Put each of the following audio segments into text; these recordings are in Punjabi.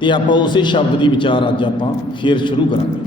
ਤੇ ਆਪਾਂ ਉਸੇ ਸ਼ਬਦ ਦੀ ਵਿਚਾਰ ਅੱਜ ਆਪਾਂ ਫੇਰ ਸ਼ੁਰੂ ਕਰਾਂਗੇ।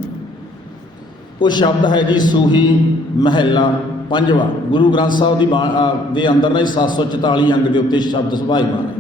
ਉਹ ਸ਼ਬਦ ਹੈ ਜੀ ਸੂਹੀ ਮਹਿਲਾ ਪੰਜਵਾ। ਗੁਰੂ ਗ੍ਰੰਥ ਸਾਹਿਬ ਦੀ ਬਾ- ਦੇ ਅੰਦਰ ਨੇ 744 ਅੰਗ ਦੇ ਉੱਤੇ ਸ਼ਬਦ ਸੁਭਾਈਮਾਨ ਹੈ।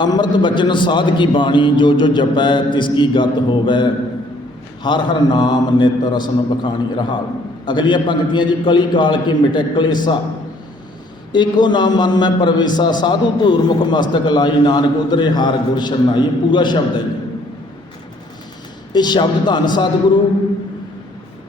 ਅੰਮ੍ਰਿਤ ਬਚਨ ਸਾਧ ਕੀ ਬਾਣੀ, ਜੋ ਜੋ ਜਪੈ ਤਿਸ ਕੀ ਗਤ ਹੋਵੈ, ਹਰ ਹਰ ਨਾਮ ਨਿਤ ਰਸਨ ਬਖਾਣੀ ਰਹਾਉ। ਅਗਲੀ ਆਪਾਂ ਕੀਤੀਆਂ ਜੀ ਕਲੀ ਕਾਲ ਕੇ ਮਿਟੈ ਕਲੇਸਾ। ਏਕੋ ਨਾਮ ਮਨ ਮੈਂ ਪਰਵੇਸਾ ਸਾਧੂ ਧੂਰ ਮੁਖ ਮਸਤਕ ਲਾਈ, ਨਾਨਕ ਉਧਰੇ ਹਾਰ ਗੁਰ ਸ਼ਰਨਾਈ। ਇਹ ਪੂਰਾ ਸ਼ਬਦ ਹੈ ਜੀ। ਇਹ ਸ਼ਬਦ ਧੰਨ ਸਤਿਗੁਰੂ,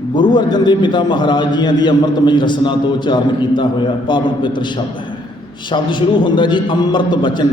ਗੁਰੂ ਅਰਜਨ ਦੇਵ ਪਿਤਾ ਮਹਾਰਾਜ ਜੀਆਂ ਦੀ ਅੰਮ੍ਰਿਤਮਈ ਰਸਨਾ ਤੋਂ ਉਚਾਰਨ ਕੀਤਾ ਹੋਇਆ ਪਾਵਨ ਪਵਿੱਤਰ ਸ਼ਬਦ ਹੈ। ਸ਼ਬਦ ਸ਼ੁਰੂ ਹੁੰਦਾ ਜੀ, ਅੰਮ੍ਰਿਤ ਬਚਨ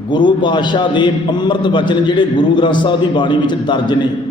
ਗੁਰੂ ਪਾਤਸ਼ਾਹ ਦੇ ਅੰਮ੍ਰਿਤ ਬਚਨ ਜਿਹੜੇ ਗੁਰੂ ਗ੍ਰੰਥ ਸਾਹਿਬ ਦੀ ਬਾਣੀ ਵਿੱਚ ਦਰਜ ਨੇ।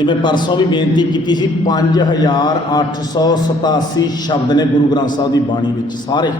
ਤੇ ਮੈਂ ਪਰਸੋਂ ਵੀ ਬੇਨਤੀ ਕੀਤੀ ਸੀ 5887 ਸ਼ਬਦ ਨੇ ਗੁਰੂ ਗ੍ਰੰਥ ਸਾਹਿਬ ਦੀ ਬਾਣੀ ਵਿੱਚ ਸਾਰੇ।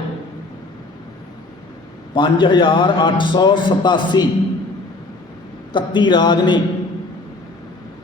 5887 31 ਰਾਗ ਨੇ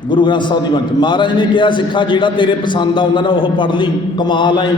ਗੁਰੂ ਗ੍ਰੰਥ ਸਾਹਿਬ ਦੀ ਬਾਣੀ 'ਚ। ਮਹਾਰਾਜ ਨੇ ਕਿਹਾ, ਸਿੱਖਾ, ਜਿਹੜਾ ਤੇਰੇ ਪਸੰਦ ਆਉਂਦਾ ਨਾ, ਉਹ ਪੜ੍ਹ ਲਈ, ਕਮਾਲ ਆਈ।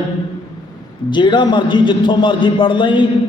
ਜਿਹੜਾ ਮਰਜ਼ੀ, ਜਿੱਥੋਂ ਮਰਜ਼ੀ ਪੜ੍ਹ ਲਈ,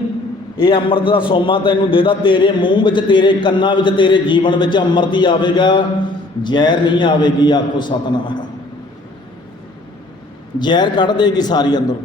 ਇਹ ਅੰਮ੍ਰਿਤ ਦਾ ਸੋਮਾ ਤੈਨੂੰ ਦੇਦਾ ਤੇਰੇ ਮੂੰਹ ਵਿੱਚ, ਤੇਰੇ ਕੰਨਾਂ ਵਿੱਚ, ਤੇਰੇ ਜੀਵਨ ਵਿੱਚ ਅੰਮ੍ਰਿਤ ਹੀ ਆਵੇਗਾ। ਜ਼ਹਿਰ ਨਹੀਂ ਆਵੇਗੀ ਆਖੋ ਸਤਨਾਮ। ਜ਼ਹਿਰ ਕੱਢ ਦੇਗੀ ਸਾਰੀ ਅੰਦਰ।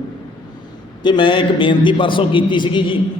ਤੇ ਮੈਂ ਇੱਕ ਬੇਨਤੀ ਪਰਸੋਂ ਕੀਤੀ ਸੀਗੀ ਜੀ।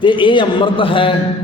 ਤੇ ਇਹ ਅੰਮ੍ਰਿਤ ਹੈ।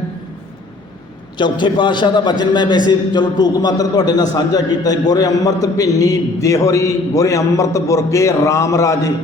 ਚੌਥੇ ਪਾਤਸ਼ਾਹ ਦਾ ਬਚਨ ਮੈਂ ਵੈਸੇ ਚਲੋ ਟੂਕ ਮਾਤਰ ਤੁਹਾਡੇ ਨਾਲ ਸਾਂਝਾ ਕੀਤਾ। ਹੈ ਗੋਰੇ ਅੰਮ੍ਰਿਤ ਭਿੰਨੀ ਦੇਹਰੀ, ਗੋਰੇ ਅੰਮ੍ਰਿਤ ਬੁਰਕੇ RAM ਰਾਜੇ।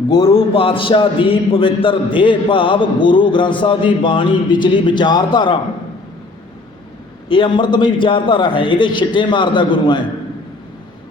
ਗੁਰੂ ਪਾਤਸ਼ਾਹ ਦੀ ਪਵਿੱਤਰ ਦੇਹ ਭਾਵ ਗੁਰੂ ਗ੍ਰੰਥ ਸਾਹਿਬ ਦੀ ਬਾਣੀ ਵਿਚਲੀ ਵਿਚਾਰਧਾਰਾ। ਇਹ ਅੰਮ੍ਰਿਤਮਈ ਵਿਚਾਰਧਾਰਾ ਹੈ, ਇਹਦੇ ਛਿੱਟੇ ਮਾਰਦਾ ਗੁਰੂ ਐ।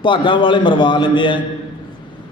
ਭਾਗਾਂ ਵਾਲੇ ਮਰਵਾ ਲੈਂਦੇ ਐ।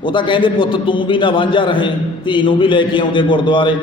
ਉਹ ਤਾਂ ਕਹਿੰਦੇ, ਪੁੱਤ, ਤੂੰ ਵੀ ਨਾ ਵਾਂਝਾ ਰਹੇ, ਧੀ ਨੂੰ ਵੀ ਲੈ ਕੇ ਆਉਂਦੇ ਗੁਰਦੁਆਰੇ।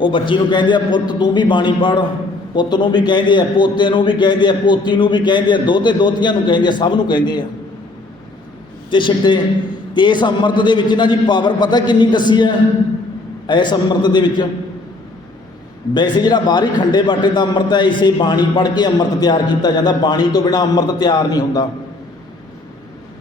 ਉਹ ਬੱਚੀ ਨੂੰ ਕਹਿੰਦੇ ਆ, ਪੁੱਤ, ਤੂੰ ਵੀ ਬਾਣੀ ਪੜ੍ਹ। ਪੁੱਤ ਨੂੰ ਵੀ ਕਹਿੰਦੇ ਆ, ਪੋਤੇ ਨੂੰ ਵੀ ਕਹਿੰਦੇ ਆ, ਪੋਤੀ ਨੂੰ ਵੀ ਕਹਿੰਦੇ ਆ ਦੋਤੇ ਦੋਤੀਆਂ ਨੂੰ ਕਹਿੰਦੇ ਆ, ਸਭ ਨੂੰ ਕਹਿੰਦੇ ਆ। ਤੇ ਛਿੱਟੇ ਤੇ ਇਸ ਅੰਮ੍ਰਿਤ ਦੇ ਵਿੱਚ ਨਾ ਜੀ ਪਾਵਰ ਪਤਾ ਕਿੰਨੀ ਦੱਸੀ ਹੈ ਇਸ ਅੰਮ੍ਰਿਤ ਦੇ ਵਿੱਚ ਵੈਸੇ ਜਿਹੜਾ ਬਾਹਰੀ ਖੰਡੇ ਬਾਟੇ ਦਾ ਅੰਮ੍ਰਿਤ ਹੈ, ਇਸੇ ਬਾਣੀ ਪੜ੍ਹ ਕੇ ਅੰਮ੍ਰਿਤ ਤਿਆਰ ਕੀਤਾ ਜਾਂਦਾ। ਬਾਣੀ ਤੋਂ ਬਿਨਾ ਅੰਮ੍ਰਿਤ ਤਿਆਰ ਨਹੀਂ ਹੁੰਦਾ।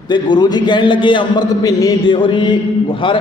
ਤੇ ਗੁਰੂ ਜੀ ਕਹਿਣ ਲੱਗੇ, ਅੰਮ੍ਰਿਤ ਭਿੰਨੀ ਦੇਹਰੀ ਹਰ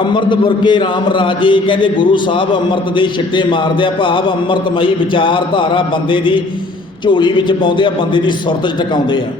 ਅੰਮ੍ਰਿਤ ਬੁਰਕੇ RAM ਰਾਜੇ। ਕਹਿੰਦੇ, ਗੁਰੂ ਸਾਹਿਬ, ਅੰਮ੍ਰਿਤ ਦੇ ਛਿੱਟੇ ਮਾਰਦੇ ਆ ਭਾਵ, ਅੰਮ੍ਰਿਤਮਈ ਵਿਚਾਰਧਾਰਾ ਬੰਦੇ ਦੀ ਝੋਲੀ ਵਿੱਚ ਪਾਉਂਦੇ ਆ, ਬੰਦੇ ਦੀ ਸੁਰਤ 'ਚ ਟਿਕਾਉਂਦੇ ਆ।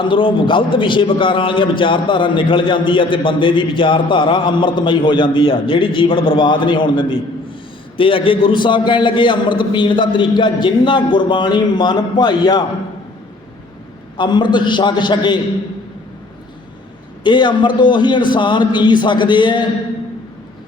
ਅੰਦਰੋਂ ਗਲਤ ਵਿਸ਼ੇ ਵਿਕਾਰਾਂ ਵਾਲੀਆਂ ਵਿਚਾਰਧਾਰਾ ਨਿਕਲ ਜਾਂਦੀ ਆ ਤੇ ਬੰਦੇ ਦੀ ਵਿਚਾਰਧਾਰਾ ਅੰਮ੍ਰਿਤਮਈ ਹੋ ਜਾਂਦੀ ਆ, ਜਿਹੜੀ ਜੀਵਨ ਬਰਬਾਦ ਨਹੀਂ ਹੋਣ ਦਿੰਦੀ। ਤੇ ਅੱਗੇ ਗੁਰੂ ਸਾਹਿਬ ਕਹਿਣ ਲੱਗੇ, ਅੰਮ੍ਰਿਤ ਪੀਣ ਦਾ ਤਰੀਕਾ ਜਿੰਨਾ ਗੁਰਬਾਣੀ ਮਨ ਭਾਈਆ, ਅੰਮ੍ਰਿਤ ਛਕ ਛਕੇ। ਇਹ ਅੰਮ੍ਰਿਤ ਉਹੀ ਇਨਸਾਨ ਪੀ ਸਕਦੇ ਐ,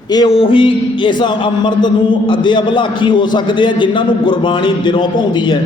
ਇਹ ਉਹੀ ਇਸ ਅੰਮ੍ਰਿਤ ਨੂੰ ਅੱਧੇ ਅਭਲਾਖੀ ਹੋ ਸਕਦੇ ਆ ਜਿਨ੍ਹਾਂ ਨੂੰ ਗੁਰਬਾਣੀ ਦਿਨੋਂ ਪਾਉਂਦੀ ਹੈ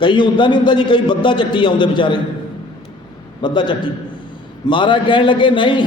ਕਈ ਉਦਾਂ ਨਹੀਂ ਹੁੰਦਾ ਜੀ, ਕਈ ਬੱਦਾ ਚੱਟੀ ਆਉਂਦੇ ਵਿਚਾਰੇ। ਬੱਦਾ ਚੱਟੀ ਮਹਾਰਾਜ ਕਹਿਣ ਲੱਗੇ, ਨਹੀਂ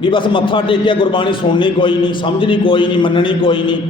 ਵੀ ਬਸ ਮੱਥਾ ਟੇਕਿਆ, ਗੁਰਬਾਣੀ ਸੁਣਨੀ ਕੋਈ ਨਹੀਂ, ਸਮਝਣੀ ਕੋਈ ਨਹੀਂ, ਮੰਨਣੀ ਕੋਈ ਨਹੀਂ।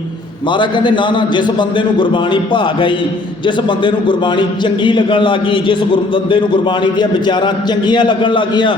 ਮਹਾਰਾਜ ਕਹਿੰਦੇ, ਨਾ ਨਾ, ਜਿਸ ਬੰਦੇ ਨੂੰ ਗੁਰਬਾਣੀ ਭਾ ਗਈ ਜਿਸ ਬੰਦੇ ਨੂੰ ਗੁਰਬਾਣੀ ਚੰਗੀ ਲੱਗਣ ਲੱਗੀ, ਜਿਸ ਗੁਰ ਨੂੰ ਗੁਰਬਾਣੀ ਦੀਆਂ ਵਿਚਾਰਾਂ ਚੰਗੀਆਂ ਲੱਗਣ ਲੱਗੀਆਂ,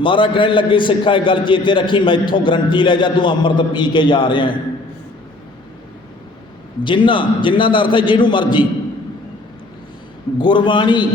ਮਹਾਰਾਜ ਕਹਿਣ ਲੱਗੇ, ਸਿੱਖਾ, ਇਹ ਗੱਲ ਚੇਤੇ ਰੱਖੀ, ਮੈਂ ਇੱਥੋਂ ਗਰੰਟੀ ਲੈ ਜਾ, ਤੂੰ ਅੰਮ੍ਰਿਤ ਪੀ ਕੇ ਜਾ ਰਿਹਾ ਹੈ। ਜਿੰਨਾ ਜਿੰਨਾ ਦਾ ਅਰਥ ਹੈ, ਜਿਹਨੂੰ ਮਰਜ਼ੀ। ਗੁਰਬਾਣੀ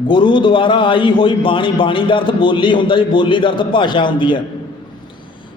ਗੁਰੂ ਦੁਆਰਾ ਆਈ ਹੋਈ ਬਾਣੀ ਬਾਣੀ ਦਾ ਅਰਥ ਬੋਲੀ ਹੁੰਦਾ ਜੀ, ਬੋਲੀ ਦਾ ਅਰਥ ਭਾਸ਼ਾ ਹੁੰਦੀ ਹੈ।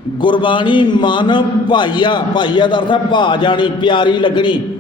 ਗੁਰਬਾਣੀ ਮਨ ਭਾਈਆ ਭਾਈਆ ਦਾ ਅਰਥ ਹੈ ਭਾ ਜਾਣੀ, ਪਿਆਰੀ ਲੱਗਣੀ।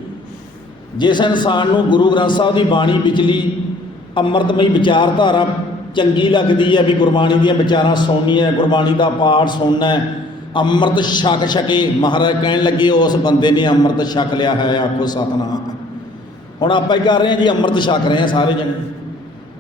ਜਿਸ ਇਨਸਾਨ ਨੂੰ ਗੁਰੂ ਗ੍ਰੰਥ ਸਾਹਿਬ ਦੀ ਬਾਣੀ ਵਿਚਲੀ ਅੰਮ੍ਰਿਤਮਈ ਵਿਚਾਰਧਾਰਾ ਚੰਗੀ ਲੱਗਦੀ ਹੈ ਵੀ ਗੁਰਬਾਣੀ ਦੀਆਂ ਵਿਚਾਰਾਂ ਸੁਣਨੀਆਂ, ਗੁਰਬਾਣੀ ਦਾ ਪਾਠ ਸੁਣਨਾ ਅੰਮ੍ਰਿਤ ਛਕ ਛਕੇ, ਮਹਾਰਾਜ ਕਹਿਣ ਲੱਗੇ, ਉਸ ਬੰਦੇ ਨੇ ਅੰਮ੍ਰਿਤ ਛਕ ਲਿਆ ਹੈ, ਆਖੋ ਸਤਨਾਮ। ਹੁਣ ਆਪਾਂ ਹੀ ਕਰ ਰਹੇ ਹਾਂ ਜੀ, ਅੰਮ੍ਰਿਤ ਛਕ ਰਹੇ ਹਾਂ ਸਾਰੇ ਜਣੇ।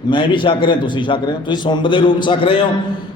ਮੈਂ ਵੀ ਛਕ ਰਿਹਾ, ਤੁਸੀਂ ਛਕ ਰਹੇ ਹੋ। ਤੁਸੀਂ ਸੁਣਨ ਦੇ ਰੂਪ ਛਕ ਰਹੇ ਹੋ।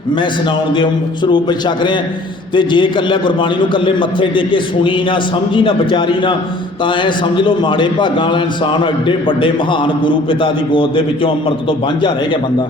ਮੈਂ ਸੁਣਾਉਣ ਦੇ ਸਰੂਪ ਵਿੱਚ ਛਕ ਰਿਹਾ। ਤੇ ਜੇ ਇਕੱਲੇ ਗੁਰਬਾਣੀ ਨੂੰ ਇਕੱਲੇ ਮੱਥੇ ਟੇਕ ਕੇ ਸੁਣੀ ਨਾ, ਸਮਝੀ ਨਾ, ਵਿਚਾਰੀ ਨਾ, ਤਾਂ ਐ ਸਮਝ ਲਓ ਮਾੜੇ ਭਾਗਾਂ ਵਾਲਾ ਇਨਸਾਨ ਐਡੇ ਵੱਡੇ ਮਹਾਨ ਗੁਰੂ ਪਿਤਾ ਦੀ ਗੋਦ ਦੇ ਵਿੱਚੋਂ ਅੰਮ੍ਰਿਤ ਤੋਂ ਵਾਂਝਾ ਰਹਿ ਗਿਆ ਬੰਦਾ।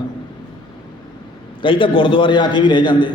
ਕਈ ਤਾਂ ਗੁਰਦੁਆਰੇ ਆ ਕੇ ਵੀ ਰਹਿ ਜਾਂਦੇ।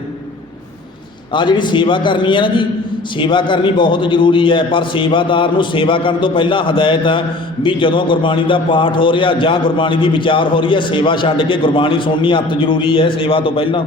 ਆ ਜਿਹੜੀ ਸੇਵਾ ਕਰਨੀ ਹੈ ਨਾ ਜੀ, ਸੇਵਾ ਕਰਨੀ ਬਹੁਤ ਜ਼ਰੂਰੀ ਹੈ, ਪਰ ਸੇਵਾਦਾਰ ਨੂੰ ਸੇਵਾ ਕਰਨ ਤੋਂ ਪਹਿਲਾਂ ਹਦਾਇਤ ਹੈ ਵੀ ਜਦੋਂ ਗੁਰਬਾਣੀ ਦਾ ਪਾਠ ਹੋ ਰਿਹਾ ਜਾਂ ਗੁਰਬਾਣੀ ਦੀ ਵਿਚਾਰ ਹੋ ਰਹੀ ਹੈ, ਸੇਵਾ ਛੱਡ ਕੇ ਗੁਰਬਾਣੀ ਸੁਣਨੀ ਅਤ ਜ਼ਰੂਰੀ ਹੈ ਸੇਵਾ ਤੋਂ ਪਹਿਲਾਂ।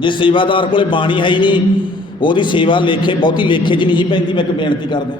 ਜੇ ਸੇਵਾਦਾਰ ਕੋਲੇ ਬਾਣੀ ਹੈ ਹੀ ਨਹੀਂ, ਉਹਦੀ ਸੇਵਾ ਲੇਖੇ, ਬਹੁਤੀ ਲੇਖੇ 'ਚ ਨਹੀਂ ਜੀ ਪੈਂਦੀ, ਮੈਂ ਇੱਕ ਬੇਨਤੀ ਕਰਦਾ।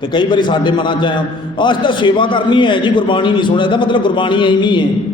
ਤੇ ਕਈ ਵਾਰੀ ਸਾਡੇ ਮਨਾਂ 'ਚ ਆਇਆ, ਆਹ ਤਾਂ ਸੇਵਾ ਕਰਨੀ ਹੈ ਜੀ, ਗੁਰਬਾਣੀ ਨਹੀਂ ਸੁਣਿਆ। ਇਹਦਾ ਮਤਲਬ ਗੁਰਬਾਣੀ ਹੈ ਹੀ ਨਹੀਂ ਹੈ।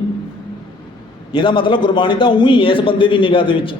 ਇਹਦਾ ਮਤਲਬ ਗੁਰਬਾਣੀ ਤਾਂ ਉਹੀ ਹੈ ਇਸ ਬੰਦੇ ਦੀ ਨਿਗਾਹ ਦੇ ਵਿੱਚ।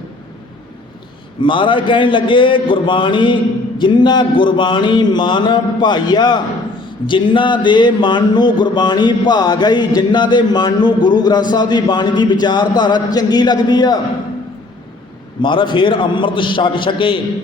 ਮਹਾਰਾਜ ਕਹਿਣ ਲੱਗੇ, ਗੁਰਬਾਣੀ ਜਿੰਨਾ ਗੁਰਬਾਣੀ ਮਨ ਭਾਈਆ ਜਿਨ੍ਹਾਂ ਦੇ ਮਨ ਨੂੰ ਗੁਰਬਾਣੀ ਭਾ ਗਈ ਜਿਨ੍ਹਾਂ ਦੇ ਮਨ ਨੂੰ ਗੁਰੂ ਗ੍ਰੰਥ ਸਾਹਿਬ ਦੀ ਬਾਣੀ ਦੀ ਵਿਚਾਰਧਾਰਾ ਚੰਗੀ ਲੱਗਦੀ ਆ। ਮਹਾਰਾਜ ਫੇਰ ਅੰਮ੍ਰਿਤ ਛਕ ਛਕੇ।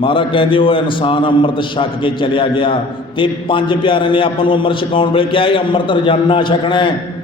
ਮਹਾਰਾਜ ਕਹਿੰਦੇ, ਉਹ ਇਨਸਾਨ ਅੰਮ੍ਰਿਤ ਛਕ ਕੇ ਚਲਿਆ ਗਿਆ ਤੇ ਪੰਜ ਪਿਆਰਿਆਂ ਨੇ ਆਪਾਂ ਨੂੰ ਅੰਮ੍ਰਿਤ ਛਕਾਉਣ ਵੇਲੇ ਕਿਹਾ, ਇਹ ਅੰਮ੍ਰਿਤ ਰੋਜ਼ਾਨਾ ਛਕਣਾ ਹੈ।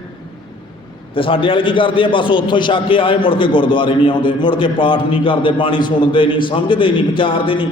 ਤੇ ਸਾਡੇ ਵਾਲੇ ਕੀ ਕਰਦੇ ਆ? ਬਸ ਉੱਥੋਂ ਛਕ ਕੇ ਆਏ, ਮੁੜ ਕੇ ਗੁਰਦੁਆਰੇ ਨਹੀਂ ਆਉਂਦੇ, ਮੁੜ ਕੇ ਪਾਠ ਨਹੀਂ ਕਰਦੇ, ਬਾਣੀ ਸੁਣਦੇ ਨਹੀਂ, ਸਮਝਦੇ ਨਹੀਂ, ਵਿਚਾਰਦੇ ਨਹੀਂ।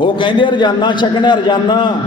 ਉਹ ਕਹਿੰਦੇ ਆ, ਰੋਜ਼ਾਨਾ ਛਕਣਾ ਰੋਜ਼ਾਨਾ।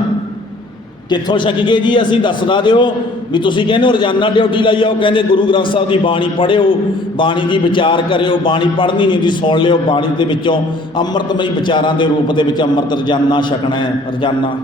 ਕਿੱਥੋਂ ਛਕ ਗਏ ਜੀ? ਅਸੀਂ ਦੱਸਦਾ ਦਿਓ ਵੀ ਤੁਸੀਂ ਕਹਿੰਦੇ ਹੋ, ਰੋਜ਼ਾਨਾ ਡਿਊਟੀ ਲਈ ਆਓ ਕਹਿੰਦੇ ਗੁਰੂ ਗ੍ਰੰਥ ਸਾਹਿਬ ਦੀ ਬਾਣੀ ਪੜ੍ਹਿਓ, ਬਾਣੀ ਦੀ ਵਿਚਾਰ ਕਰਿਓ, ਬਾਣੀ ਪੜ੍ਹਨੀ ਨਹੀਂ ਦੀ ਸੁਣ ਲਿਓ। ਬਾਣੀ ਦੇ ਵਿੱਚੋਂ ਅੰਮ੍ਰਿਤਮਈ ਵਿਚਾਰਾਂ ਦੇ ਰੂਪ ਦੇ ਵਿੱਚ ਅੰਮ੍ਰਿਤ ਰੋਜ਼ਾਨਾ ਛਕਣਾ ਹੈ, ਰੋਜ਼ਾਨਾ।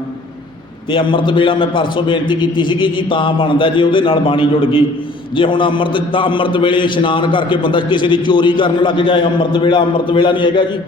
ਤੇ ਅੰਮ੍ਰਿਤ ਵੇਲਾ ਮੈਂ ਪਰਸੋਂ ਬੇਨਤੀ ਕੀਤੀ ਸੀਗੀ ਜੀ, ਤਾਂ ਬਣਦਾ ਜੇ ਉਹਦੇ ਨਾਲ ਬਾਣੀ ਜੁੜ ਗਈ। ਜੇ ਹੁਣ ਅੰਮ੍ਰਿਤ, ਤਾਂ ਅੰਮ੍ਰਿਤ ਵੇਲੇ ਇਸ਼ਨਾਨ ਕਰਕੇ ਬੰਦਾ ਕਿਸੇ ਦੀ ਚੋਰੀ ਕਰਨ ਲੱਗ ਜਾਏ, ਅੰਮ੍ਰਿਤ ਵੇਲਾ ਅੰਮ੍ਰਿਤ ਵੇਲਾ ਨਹੀਂ ਹੈਗਾ ਜੀ।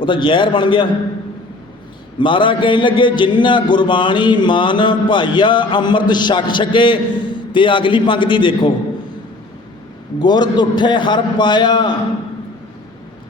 ਉਹ ਤਾਂ ਜ਼ਹਿਰ ਬਣ ਗਿਆ। ਮਹਾਰਾਜ ਕਹਿਣ ਲੱਗੇ, ਜਿੰਨਾ ਗੁਰਬਾਣੀ ਮਾਨ ਭਾਈਆ ਅੰਮ੍ਰਿਤ ਛਕ ਛਕੇ ਤੇ ਅਗਲੀ ਪੰਕਤੀ ਦੇਖੋ। ਗੁਰ ਤੁਠੇ ਹਰ ਪਾਇਆ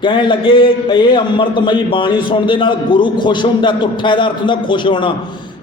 ਕਹਿਣ ਲੱਗੇ ਇਹ ਅੰਮ੍ਰਿਤਮਈ ਬਾਣੀ ਸੁਣਨ ਦੇ ਨਾਲ ਗੁਰੂ ਖੁਸ਼ ਹੁੰਦਾ, ਤੁਠਾ ਦਾ ਅਰਥ ਹੁੰਦਾ ਖੁਸ਼ ਹੋਣਾ।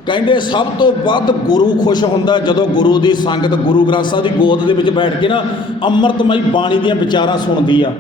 ਕਹਿੰਦੇ ਸਭ ਤੋਂ ਵੱਧ ਗੁਰੂ ਖੁਸ਼ ਹੁੰਦਾ ਜਦੋਂ ਗੁਰੂ ਦੀ ਸੰਗਤ, ਗੁਰੂ ਗ੍ਰੰਥ ਸਾਹਿਬ ਦੀ ਗੋਦ ਦੇ ਵਿੱਚ ਬੈਠ ਕੇ ਨਾ ਅੰਮ੍ਰਿਤਮਈ ਬਾਣੀ ਦੀਆਂ ਵਿਚਾਰਾਂ ਸੁਣਦੀ ਆ।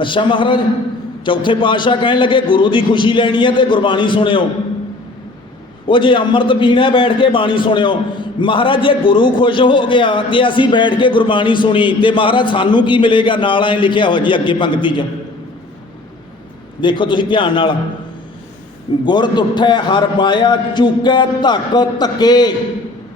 ਅੱਛਾ ਮਹਾਰਾਜ, ਚੌਥੇ ਪਾਤਸ਼ਾਹ ਕਹਿਣ ਲੱਗੇ, ਗੁਰੂ ਦੀ ਖੁਸ਼ੀ ਲੈਣੀ ਹੈ ਤੇ ਗੁਰਬਾਣੀ ਸੁਣਿਓ। ਉਹ ਜੇ ਅੰਮ੍ਰਿਤ ਪੀਣਾ ਬੈਠ ਕੇ ਬਾਣੀ ਸੁਣਿਓ ਮਹਾਰਾਜ, ਜੇ ਗੁਰੂ ਖੁਸ਼ ਹੋ ਗਿਆ ਤੇ ਅਸੀਂ ਬੈਠ ਕੇ ਗੁਰਬਾਣੀ ਸੁਣੀ ਤੇ ਮਹਾਰਾਜ, ਸਾਨੂੰ ਕੀ ਮਿਲੇਗਾ? ਨਾਲ ਐ ਲਿਖਿਆ ਹੋਇਆ ਜੀ ਅੱਗੇ ਪੰਕਤੀ 'ਚ। ਦੇਖੋ ਤੁਸੀਂ ਧਿਆਨ ਨਾਲ। ਗੁਰ ਤੁਠੈ ਹਰ ਪਾਇਆ, ਚੁਕੈ, ਧੱਕ, ਧੱਕੇ।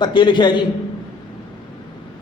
ਧੱਕੇ ਲਿਖਿਆ ਜੀ।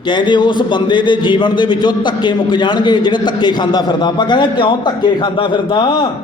ਕਹਿੰਦੇ ਉਸ ਬੰਦੇ ਦੇ ਜੀਵਨ ਦੇ ਵਿੱਚੋਂ ਧੱਕੇ ਮੁੱਕ ਜਾਣਗੇ, ਜਿਹੜੇ ਧੱਕੇ ਖਾਂਦਾ ਫਿਰਦਾ। ਆਪਾਂ ਕਹਿੰਦੇ ਕਿਉਂ ਧੱਕੇ ਖਾਂਦਾ ਫਿਰਦਾ?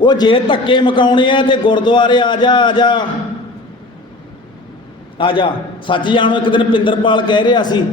ਉਹ ਜੇ ਧੱਕੇ ਮਕਾਉਣੇ ਆ ਤੇ ਗੁਰਦੁਆਰੇ ਆ ਜਾ ਆ ਜਾ। ਆ ਜਾ, ਸੱਚ ਜਾਣੋ, ਇੱਕ ਦਿਨ ਪਿੰਦਰਪਾਲ ਕਹਿ ਰਿਹਾ ਸੀ,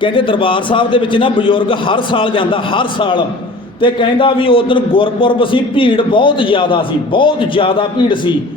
ਕਹਿੰਦੇ ਦਰਬਾਰ ਸਾਹਿਬ ਦੇ ਵਿੱਚ ਨਾ ਬਜ਼ੁਰਗ ਹਰ ਸਾਲ ਜਾਂਦਾ, ਹਰ ਸਾਲ। ਤੇ ਕਹਿੰਦਾ ਵੀ ਉਸ ਦਿਨ ਗੁਰਪੁਰਬ ਸੀ, ਭੀੜ ਬਹੁਤ ਜ਼ਿਆਦਾ ਸੀ, ਬਹੁਤ ਜ਼ਿਆਦਾ ਭੀੜ ਸੀ।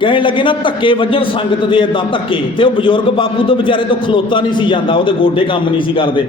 ਕਹਿਣ ਲੱਗੇ ਨਾ, ਧੱਕੇ ਵੱਜਣ ਸੰਗਤ ਦੇ ਇਦਾਂ ਧੱਕੇ, ਤੇ ਉਹ ਬਜ਼ੁਰਗ ਬਾਪੂ ਤੋਂ ਵਿਚਾਰੇ ਤੋਂ ਖਲੋਤਾ ਨਹੀਂ ਸੀ ਜਾਂਦਾ, ਉਹਦੇ ਗੋਡੇ ਕੰਮ ਨਹੀਂ ਸੀ ਕਰਦੇ।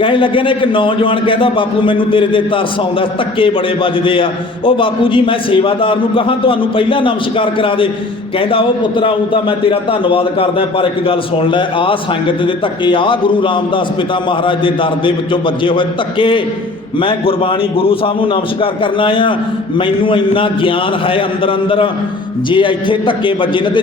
ਕਹਿਣ ਲੱਗੇ ਨੇ ਇੱਕ ਨੌਜਵਾਨ ਕਹਿੰਦਾ, ਬਾਪੂ, ਮੈਨੂੰ ਤੇਰੇ ਤੇ ਤਰਸ ਆਉਂਦਾ, ਧੱਕੇ ਬੜੇ ਵੱਜਦੇ ਆ। ਉਹ, ਬਾਪੂ ਜੀ, ਮੈਂ ਸੇਵਾਦਾਰ ਨੂੰ ਕਹਾਂ, ਤੁਹਾਨੂੰ ਪਹਿਲਾਂ ਨਮਸਕਾਰ ਕਰਾ ਦੇ। ਕਹਿੰਦਾ, ਉਹ ਪੁੱਤਰਾ ਉਹ ਤਾਂ ਮੈਂ ਤੇਰਾ ਧੰਨਵਾਦ ਕਰਦਾ, ਪਰ ਇੱਕ ਗੱਲ ਸੁਣ ਲੈ ਆਹ ਸੰਗਤ ਦੇ ਧੱਕੇ ਆਹ ਗੁਰੂ ਰਾਮਦਾਸ ਪਿਤਾ ਮਹਾਰਾਜ ਦੇ ਦਰ ਦੇ ਵਿੱਚੋਂ ਵੱਜੇ ਹੋਏ ਧੱਕੇ। ਮੈਂ ਗੁਰਬਾਣੀ ਗੁਰੂ ਸਾਹਿਬ ਨੂੰ ਨਮਸਕਾਰ ਕਰਨ ਆਇਆ। ਮੈਨੂੰ ਇੰਨਾ ਗਿਆਨ ਹੈ ਅੰਦਰ ਅੰਦਰ ਜੇ ਇੱਥੇ ਧੱਕੇ ਵੱਜੇ ਨੇ ਤੇ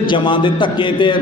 ਜਮਾਂ ਦੇ ਧੱਕੇ ਤੇ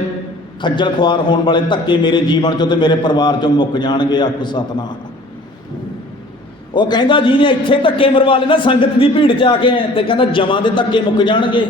ਖੱਜਲ ਖੁਆਰ ਹੋਣ ਵਾਲੇ ਧੱਕੇ ਮੇਰੇ ਜੀਵਨ ਚੋਂ ਤੇ ਮੇਰੇ ਪਰਿਵਾਰ ਚੋਂ ਮੁੱਕ ਜਾਣਗੇ, ਆਖੋ ਸਤਨਾਮ। ਉਹ ਕਹਿੰਦਾ, ਜੀ ਨੇ ਇੱਥੇ ਧੱਕੇ ਮਰਵਾ ਲੈਣਾ ਸੰਗਤ ਦੀ ਭੀੜ ਚ ਆ ਕੇ ਤੇ ਕਹਿੰਦਾ, ਜਮਾਂ ਦੇ ਧੱਕੇ ਮੁੱਕ ਜਾਣਗੇ।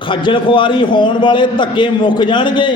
ਖੱਜਲ ਖੁਆਰੀ ਹੋਣ ਵਾਲੇ ਧੱਕੇ ਮੁੱਕ ਜਾਣਗੇ।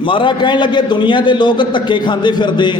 ਮਹਾਰਾਜ ਕਹਿਣ ਲੱਗੇ, ਦੁਨੀਆ ਦੇ ਲੋਕ ਧੱਕੇ ਖਾਂਦੇ ਫਿਰਦੇ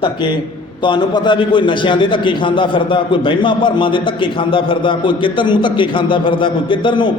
ਧੱਕੇ, ਤੁਹਾਨੂੰ ਪਤਾ ਵੀ ਕੋਈ ਨਸ਼ਿਆਂ ਦੇ ਧੱਕੇ ਖਾਂਦਾ ਫਿਰਦਾ, ਕੋਈ ਵਹਿਮਾਂ ਭਰਮਾਂ ਦੇ ਧੱਕੇ ਖਾਂਦਾ ਫਿਰਦਾ, ਕੋਈ ਕਿੱਧਰ ਨੂੰ ਧੱਕੇ ਖਾਂਦਾ ਫਿਰਦਾ, ਕੋਈ ਕਿੱਧਰ ਨੂੰ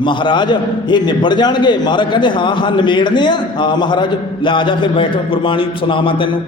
ਮਹਾਰਾਜ, ਇਹ ਨਿਬੜ ਜਾਣਗੇ। ਮਹਾਰਾਜ ਕਹਿੰਦੇ, ਹਾਂ ਹਾਂ, ਨਿਬੇੜਨੇ ਆ। ਹਾਂ, ਮਹਾਰਾਜ, ਲੈ ਆ ਜਾ ਫਿਰ ਬੈਠ, ਗੁਰਬਾਣੀ ਸੁਣਾਵਾਂ ਤੈਨੂੰ।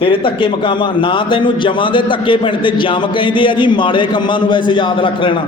ਤੇਰੇ ਧੱਕੇ ਮਕਾਵਾਂ ਨਾ ਤੈਨੂੰ ਜਮਾਂ ਦੇ ਧੱਕੇ ਪੈਣ ਤੇ ਜਮ ਕਹਿੰਦੇ ਆ ਜੀ, ਮਾੜੇ ਕੰਮਾਂ ਨੂੰ ਵੈਸੇ ਯਾਦ ਰੱਖ ਲੈਣਾ।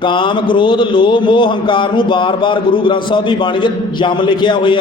ਕਾਮ ਕ੍ਰੋਧ, ਲੋਭ, ਮੋਹ, ਹੰਕਾਰ ਨੂੰ ਬਾਰ-ਬਾਰ ਗੁਰੂ ਗ੍ਰੰਥ ਸਾਹਿਬ ਦੀ ਬਾਣੀ 'ਚ ਜਮ ਲਿਖਿਆ ਹੋਇਆ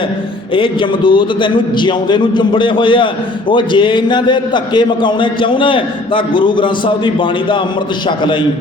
ਇਹ ਜਮਦੂਤ ਤੈਨੂੰ ਜਿਉਂਦੇ ਨੂੰ ਚੁੰਬੜੇ ਹੋਏ ਆ। ਉਹ ਜੇ ਇਹਨਾਂ ਦੇ ਧੱਕੇ ਮਕਾਉਣੇ ਚਾਹੁੰਦਾ ਤਾਂ ਗੁਰੂ ਗ੍ਰੰਥ ਸਾਹਿਬ ਦੀ ਬਾਣੀ ਦਾ ਅੰਮ੍ਰਿਤ ਛਕ ਲਈ।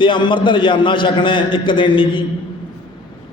ਤੇ ਅੰਮ੍ਰਿਤ ਰੋਜ਼ਾਨਾ ਛਕਣਾ ਇੱਕ ਦਿਨ ਨਹੀਂ ਜੀ।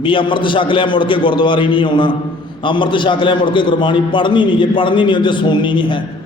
ਵੀ ਅੰਮ੍ਰਿਤ ਛਕ ਲਿਆ, ਮੁੜ ਕੇ ਗੁਰਦੁਆਰੇ ਨਹੀਂ ਆਉਣਾ। ਅੰਮ੍ਰਿਤ ਛਕ ਲਿਆ, ਮੁੜ ਕੇ ਗੁਰਬਾਣੀ ਪੜ੍ਹਨੀ ਨਹੀਂ, ਜੇ ਪੜ੍ਹਨੀ ਨਹੀਂ ਹੁੰਦੀ ਸੁਣਨੀ ਨਹੀਂ ਹੈ।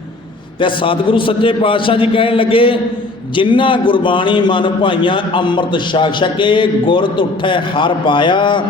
ਤੇ ਸਤਿਗੁਰੂ ਸੱਚੇ ਪਾਤਸ਼ਾਹ ਜੀ ਕਹਿਣ ਲੱਗੇ ਜਿਨ੍ਹਾਂ ਗੁਰਬਾਣੀ ਮਨ ਭਾਈਆਂ ਅੰਮ੍ਰਿਤ ਛਕ ਛਕੇ, ਗੁਰ ਤੁਠੈ ਹਰ ਪਾਇਆ।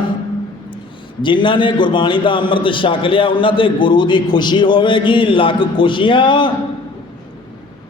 ਜਿਨ੍ਹਾਂ ਨੇ ਗੁਰਬਾਣੀ ਦਾ ਅੰਮ੍ਰਿਤ ਛਕ ਲਿਆ, ਉਹਨਾਂ ਤੇ ਗੁਰੂ ਦੀ ਖੁਸ਼ੀ ਹੋਵੇਗੀ। ਲੱਖ ਖੁਸ਼ੀਆਂ।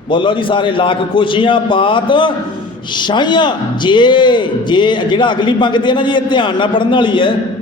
ਬੋਲੋ ਜੀ ਸਾਰੇ, ਲੱਖ ਖੁਸ਼ੀਆਂ ਪਾਤ ਸ਼ਾਈਆਂ ਜੇ ਜੇ, ਜਿਹੜਾ ਅਗਲੀ ਪੰਕਤੀ ਹੈ ਨਾ ਜੀ, ਇਹ ਧਿਆਨ ਨਾਲ ਪੜਨ ਵਾਲੀ ਹੈ।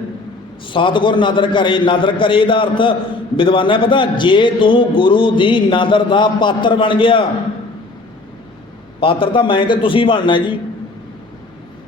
ਸਤਿਗੁਰ ਨਦਰ ਕਰੇ ਨਦਰ ਕਰੇ ਦਾ ਅਰਥ, ਵਿਦਵਾਨਾਂ ਪਤਾ, ਜੇ ਤੂੰ ਗੁਰੂ ਦੀ ਨਦਰ ਦਾ ਪਾਤਰ ਬਣ ਗਿਆ, ਪਾਤਰ ਤਾਂ ਮੈਂ ਤੇ ਤੁਸੀਂ ਬਣਨਾ ਜੀ।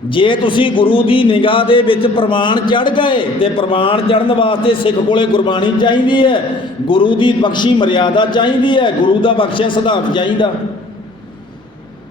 ਜੇ ਤੁਸੀਂ ਗੁਰੂ ਦੀ ਨਿਗਾਹ ਦੇ ਵਿੱਚ ਪ੍ਰਮਾਣ ਚੜ ਗਏ, ਤੇ ਪ੍ਰਮਾਣ ਚੜਨ ਵਾਸਤੇ ਸਿੱਖ ਕੋਲੇ ਗੁਰਬਾਣੀ ਚਾਹੀਦੀ ਹੈ। ਗੁਰੂ ਦੀ ਬਖਸ਼ੀ ਮਰਿਆਦਾ ਚਾਹੀਦੀ ਹੈ, ਗੁਰੂ ਦਾ ਬਖਸ਼ਿਆ ਸਿਧਾਂਤ ਚਾਹੀਦਾ।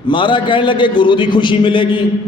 ਮਹਾਰਾਜ ਕਹਿਣ ਲੱਗੇ, ਗੁਰੂ ਦੀ ਖੁਸ਼ੀ ਮਿਲੇਗੀ।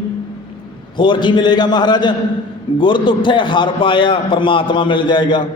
ਹੋਰ ਕੀ ਮਿਲੇਗਾ ਮਹਾਰਾਜ? ਗੁਰ ਤੁਠੇ ਹਰ ਪਾਇਆ, ਪਰਮਾਤਮਾ ਮਿਲ ਜਾਏਗਾ।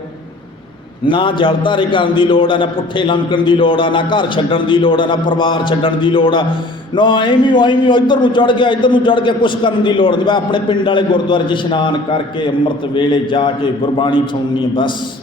ਨਾ ਜਲਧਾਰੇ ਕਰਨ ਦੀ ਲੋੜ ਆ, ਨਾ ਪੁੱਠੇ ਲੰਕਣ ਦੀ ਲੋੜ ਆ, ਨਾ ਘਰ ਛੱਡਣ ਦੀ ਲੋੜ ਆ, ਨਾ ਪਰਿਵਾਰ ਛੱਡਣ ਦੀ ਲੋੜ ਆ। ਨਾ ਐਵੇਂ ਐਵੇਂ ਇੱਧਰ ਨੂੰ ਚੜ ਗਿਆ, ਇੱਧਰ ਨੂੰ ਚੜ ਗਿਆ, ਕੁਛ ਕਰਨ ਦੀ ਲੋੜ ਨਹੀਂ। ਬਸ ਆਪਣੇ ਪਿੰਡ ਵਾਲੇ ਗੁਰਦੁਆਰੇ 'ਚ ਇਸ਼ਨਾਨ ਕਰਕੇ ਅੰਮ੍ਰਿਤ ਵੇਲੇ ਜਾ ਕੇ ਗੁਰਬਾਣੀ ਸੁਣਨੀ ਬਸ।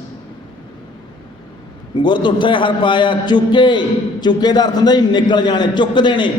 ਗੁਰਤ ਉੱਠੇ, ਹਰ ਪਾਇਆ, ਚੁੱਕੇ। ਚੁੱਕੇ ਦਾ ਅਰਥ ਹੁੰਦਾ ਹੀ ਨਿਕਲ ਜਾਣੇ, ਚੁੱਕ ਦੇਣੇ।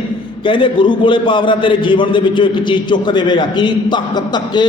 ਕਹਿੰਦੇ ਗੁਰੂ ਕੋਲੇ ਪਾਵਰਾ ਤੇਰੇ ਜੀਵਨ ਦੇ ਵਿੱਚੋਂ ਇੱਕ ਚੀਜ਼ ਚੁੱਕ ਦੇਵੇਗਾ। ਕੀ? ਧੱਕ ਧੱਕੇ।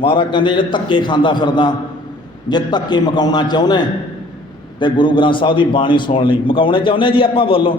ਮਹਾਰਾਜ ਕਹਿੰਦੇ ਜਿਹੜੇ ਧੱਕੇ ਖਾਂਦਾ ਫਿਰਦਾ ਜੇ ਧੱਕੇ ਮਕਾਉਣਾ ਚਾਹੁੰਦਾ ਹੈ, ਤੇ ਗੁਰੂ ਗ੍ਰੰਥ ਸਾਹਿਬ ਦੀ ਬਾਣੀ ਸੁਣ ਲਈ। ਮਕਾਉਣੇ ਚਾਹੁੰਦੇ ਜੀ ਆਪਾਂ ਬੋਲੋ।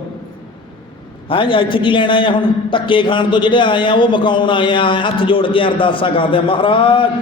ਹਾਂ ਜੀ ਇੱਥੇ ਕੀ ਲੈਣਾ ਆ ਹੁਣ? ਧੱਕੇ ਖਾਣ ਤੋਂ ਜਿਹੜੇ ਆਏ ਆ ਉਹ ਮਕਾਉਣ ਆਏ ਆ ਹੱਥ ਜੋੜ ਕੇ ਅਰਦਾਸਾਂ ਕਰਦੇ ਆ। ਮਹਾਰਾਜ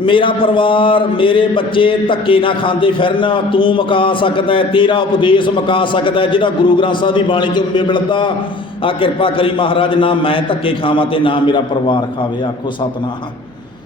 ਮੇਰਾ ਪਰਿਵਾਰ ਮੇਰੇ ਬੱਚੇ ਧੱਕੇ ਨਾ ਖਾਂਦੇ ਫਿਰਨ। ਤੂੰ ਮਕਾ ਸਕਦਾ ਤੇਰਾ ਉਪਦੇਸ਼ ਮਕਾ ਸਕਦਾ ਹੈ, ਜਿਹੜਾ ਗੁਰੂ ਗ੍ਰੰਥ ਸਾਹਿਬ ਦੀ ਬਾਣੀ ਚੋਂ ਮਿਲਦਾ ਆ ਕਿਰਪਾ ਕਰੀ ਮਹਾਰਾਜ, ਨਾ ਮੈਂ ਧੱਕੇ ਖਾਵਾਂ ਤੇ ਨਾ ਮੇਰਾ ਪਰਿਵਾਰ ਖਾਵੇ। ਆਖੋ ਸਤਨਾਮ।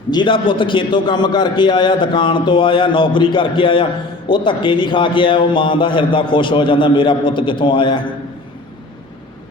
ਜਿਹਦਾ ਪੁੱਤ ਖੇਤੋਂ ਕੰਮ ਕਰਕੇ ਆਇਆ, ਦੁਕਾਨ ਤੋਂ ਆਇਆ, ਨੌਕਰੀ ਕਰਕੇ ਆਇਆ, ਉਹ ਧੱਕੇ ਨਹੀਂ ਖਾ ਕੇ ਆਇਆ, ਉਹ ਮਾਂ ਦਾ ਹਿਰਦਾ ਖੁਸ਼ ਹੋ ਜਾਂਦਾ, ਮੇਰਾ ਪੁੱਤ ਕਿੱਥੋਂ ਆਇਆ ਹੈ?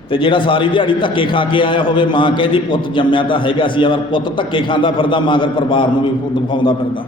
ਤੇ ਜਿਹੜਾ ਸਾਰੀ ਦਿਹਾੜੀ ਧੱਕੇ ਖਾ ਕੇ ਆਇਆ ਹੋਵੇ, ਮਾਂ ਕਹਿੰਦੀ, ਪੁੱਤ ਜੰਮਿਆ ਤਾਂ ਹੈਗਾ ਸੀ ਪਰ ਪੁੱਤ ਧੱਕੇ ਖਾਂਦਾ ਫਿਰਦਾ ਮਗਰ ਪਰਿਵਾਰ ਨੂੰ ਵੀ ਦਿਖਾਉਂਦਾ ਫਿਰਦਾ।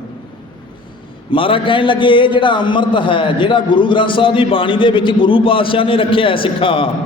ਮਹਾਰਾਜ ਕਹਿਣ ਲੱਗੇ, ਇਹ ਜਿਹੜਾ ਅੰਮ੍ਰਿਤ ਹੈ, ਜਿਹੜਾ ਗੁਰੂ ਗ੍ਰੰਥ ਸਾਹਿਬ ਦੀ ਬਾਣੀ ਦੇ ਵਿੱਚ ਗੁਰੂ ਪਾਤਸ਼ਾਹ ਨੇ ਰੱਖਿਆ ਹੈ ਸਿੱਖਾ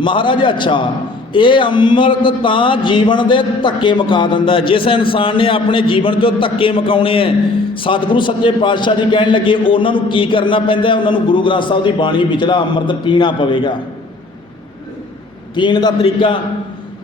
ਮਹਾਰਾਜ ਅੱਛਾ, ਇਹ ਅੰਮ੍ਰਿਤ ਤਾਂ ਜੀਵਨ ਦੇ ਧੱਕੇ ਮੁਕਾ ਦਿੰਦਾ ਜਿਸ ਇਨਸਾਨ ਨੇ ਆਪਣੇ ਜੀਵਨ 'ਚੋਂ ਧੱਕੇ ਮੁਕਾਉਣੇ ਐ ਸਤਿਗੁਰੂ ਸੱਚੇ ਪਾਤਸ਼ਾਹ ਜੀ ਕਹਿਣ ਲੱਗੇ, ਉਹਨਾਂ ਨੂੰ ਕੀ ਕਰਨਾ ਪੈਂਦਾ ਉਹਨਾਂ ਨੂੰ ਗੁਰੂ ਗ੍ਰੰਥ ਸਾਹਿਬ ਦੀ ਬਾਣੀ ਵਿਚਲਾ ਅੰਮ੍ਰਿਤ ਪੀਣਾ ਪਵੇਗਾ। ਪੀਣ ਦਾ ਤਰੀਕਾ,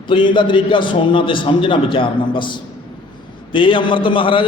ਪੀਣ ਦਾ ਤਰੀਕਾ ਸੁਣਨਾ ਤੇ ਸਮਝਣਾ ਵਿਚਾਰਨਾ ਬਸ। ਤੇ ਇਹ ਅੰਮ੍ਰਿਤ ਮਹਾਰਾਜ,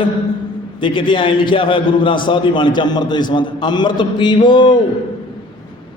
ਤੇ ਕਿਤੇ ਐਂ ਲਿਖਿਆ ਹੋਇਆ ਗੁਰੂ ਗ੍ਰੰਥ ਸਾਹਿਬ ਦੀ ਬਾਣੀ ਚ ਅੰਮ੍ਰਿਤ ਦੇ ਸੰਬੰਧ। ਅੰਮ੍ਰਿਤ ਪੀਵੋ।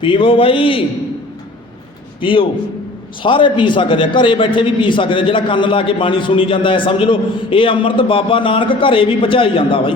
ਪੀਵੋ ਬਾਈ। ਪੀਓ। ਸਾਰੇ ਪੀ ਸਕਦੇ ਆ। ਘਰੇ ਬੈਠੇ ਵੀ ਪੀ ਸਕਦੇ ਆ। ਜਿਹੜਾ ਕੰਨ ਲਾ ਕੇ ਬਾਣੀ ਸੁਣੀ ਜਾਂਦਾ ਹੈ, ਸਮਝ ਲਓ। ਇਹ ਅੰਮ੍ਰਿਤ ਬਾਬਾ ਨਾਨਕ ਘਰੇ ਵੀ ਪਹੁੰਚਾਈ ਜਾਂਦਾ ਬਾਈ।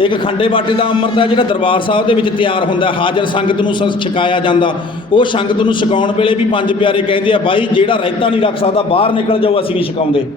ਇੱਕ ਖੰਡੇ ਬਾਟੇ ਦਾ ਅੰਮ੍ਰਿਤ ਹੈ, ਜਿਹੜਾ ਦਰਬਾਰ ਸਾਹਿਬ ਦੇ ਵਿੱਚ ਤਿਆਰ ਹੁੰਦਾ ਹਾਜ਼ਰ ਸੰਗਤ ਨੂੰ ਸ- ਛਕਾਇਆ ਜਾਂਦਾ। ਉਹ ਸੰਗਤ ਨੂੰ ਛਕਾਉਣ ਵੇਲੇ ਵੀ ਪੰਜ ਪਿਆਰੇ ਕਹਿੰਦੇ ਆ, ਬਾਈ, ਜਿਹੜਾ ਰਹਿਤਾ ਨਹੀਂ ਰੱਖ ਸਕਦਾ, ਬਾਹਰ ਨਿਕਲ ਜਾਓ, ਅਸੀਂ ਨਹੀਂ ਛਕਾਉਂਦੇ।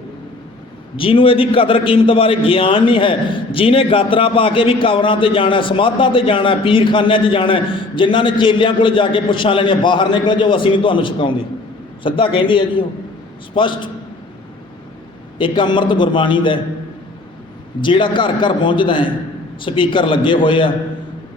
ਜਿਹਨੂੰ ਇਹਦੀ ਕਦਰ ਕੀਮਤ ਬਾਰੇ ਗਿਆਨ ਨਹੀਂ ਹੈ, ਜਿਹਨੇ ਗਾਤਰਾ ਪਾ ਕੇ ਵੀ ਕਬਰਾਂ ਤੇ ਜਾਣਾ, ਸਮਾਧਾਂ ਤੇ ਜਾਣਾ, ਪੀਰਖਾਨਿਆਂ 'ਚ ਜਾਣਾ, ਜਿਨ੍ਹਾਂ ਨੇ ਚੇਲਿਆਂ ਕੋਲ ਜਾ ਕੇ ਪੁੱਛਾਂ ਲੈਣੀਆਂ, ਬਾਹਰ ਨਿਕਲ ਜਾਓ, ਅਸੀਂ ਨਹੀਂ ਤੁਹਾਨੂੰ ਛਕਾਉਂਦੇ। ਸਿੱਧਾ ਕਹਿੰਦੇ ਆ ਜੀ ਉਹ। ਸਪਸ਼ਟ। ਇੱਕ ਅੰਮ੍ਰਿਤ ਗੁਰਬਾਣੀ ਦਾ ਜਿਹੜਾ ਘਰ ਘਰ ਪਹੁੰਚਦਾ ਹੈ, ਸਪੀਕਰ ਲੱਗੇ ਹੋਏ ਆ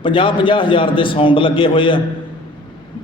50 50 ਹਜ਼ਾਰ ਦੇ ਸਾਊਂਡ ਲੱਗੇ ਹੋਏ ਆ।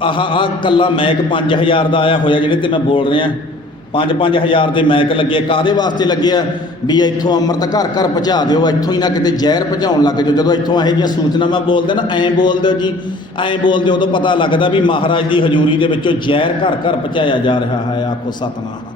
ਆਹ ਆਹ ਕੱਲਾ ਮੈਕ 5000 ਦਾ ਆਇਆ ਹੋਇਆ ਜਿਹੜੇ ਤੇ ਮੈਂ ਬੋਲ ਰਿਹਾ। 5 ਹਜ਼ਾਰ ਦੇ ਮੈਕ ਲੱਗੇ। ਕਾਦੇ ਵਾਸਤੇ ਲੱਗੇ ਆ? ਵੀ ਇੱਥੋਂ ਅੰਮ੍ਰਿਤ ਘਰ ਘਰ ਪਹੁੰਚਾ ਦਿਓ, ਇੱਥੋਂ ਹੀ ਨਾ ਕਿਤੇ ਜ਼ਹਿਰ ਪਹੁੰਚਾਉਣ ਲੱਗ ਜਾਓ। ਜਦੋਂ ਇੱਥੋਂ ਇਹੋ ਜਿਹੀਆਂ ਸੂਚਨਾਵਾਂ ਬੋਲਦੇ ਨਾ, ਐਂ ਬੋਲਦੇ ਹੋ ਜੀ, ਐਂ ਬੋਲਦੇ ਹੋ ਉਦੋਂ ਪਤਾ ਲੱਗਦਾ ਵੀ ਮਹਾਰਾਜ ਦੀ ਹਜ਼ੂਰੀ ਦੇ ਵਿੱਚੋਂ ਜ਼ਹਿਰ ਘਰ ਘਰ ਪਹੁੰਚਾਇਆ ਜਾ ਰਿਹਾ ਹੈ। ਆਖੋ ਸਤਨਾਮ।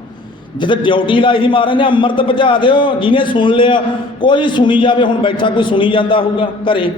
ਜਿੱਥੇ ਡਿਊਟੀ ਲਾਈ ਸੀ ਮਹਾਰਾਜ ਨੇ, ਅੰਮ੍ਰਿਤ ਪਹੁੰਚਾ ਦਿਓ, ਜਿਹਨੇ ਸੁਣ ਲਿਆ, ਕੋਈ ਸੁਣੀ ਜਾਵੇ, ਹੁਣ ਬੈਠਾ ਕੋਈ ਸੁਣੀ ਜਾਂਦਾ ਹੋਊਗਾ ਘਰੇ।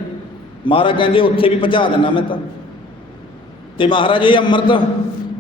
ਮਹਾਰਾਜ ਕਹਿੰਦੇ, ਉੱਥੇ ਵੀ ਪਹੁੰਚਾ ਦੇਣਾ ਮੈਂ ਤਾਂ। ਤੇ ਮਹਾਰਾਜ ਇਹ ਅੰਮ੍ਰਿਤ,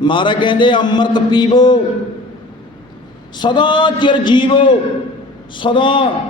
ਮਹਾਰਾਜ ਕਹਿੰਦੇ, ਅੰਮ੍ਰਿਤ ਪੀਵੋ। ਸਦਾ ਚਿਰ ਜੀਵੋ, ਸਦਾ।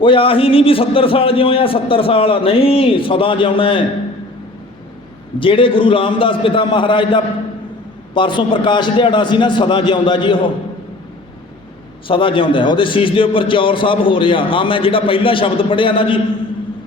ਉਹ ਆਹੀ ਨਹੀਂ ਵੀ 70 ਸਾਲ ਜਿਉਂ ਆ 70 ਸਾਲ ਨਹੀਂ, ਸਦਾ ਜਿਉਣਾ ਜਿਹੜੇ ਗੁਰੂ ਰਾਮਦਾਸ ਪਿਤਾ ਮਹਾਰਾਜ ਦਾ ਪਰਸੋਂ ਪ੍ਰਕਾਸ਼ ਦਿਹਾੜਾ ਸੀ ਨਾ, ਸਦਾ ਜਿਉਂਦਾ ਜੀ ਉਹ। ਸਦਾ ਜਿਉਂਦਾ ਉਹਦੇ ਸੀਸ ਦੇ ਉੱਪਰ ਚੌਰ ਸਾਹਿਬ ਹੋ ਰਿਹਾ। ਹਾਂ, ਮੈਂ ਜਿਹੜਾ ਪਹਿਲਾ ਸ਼ਬਦ ਪੜਿਆ ਨਾ ਜੀ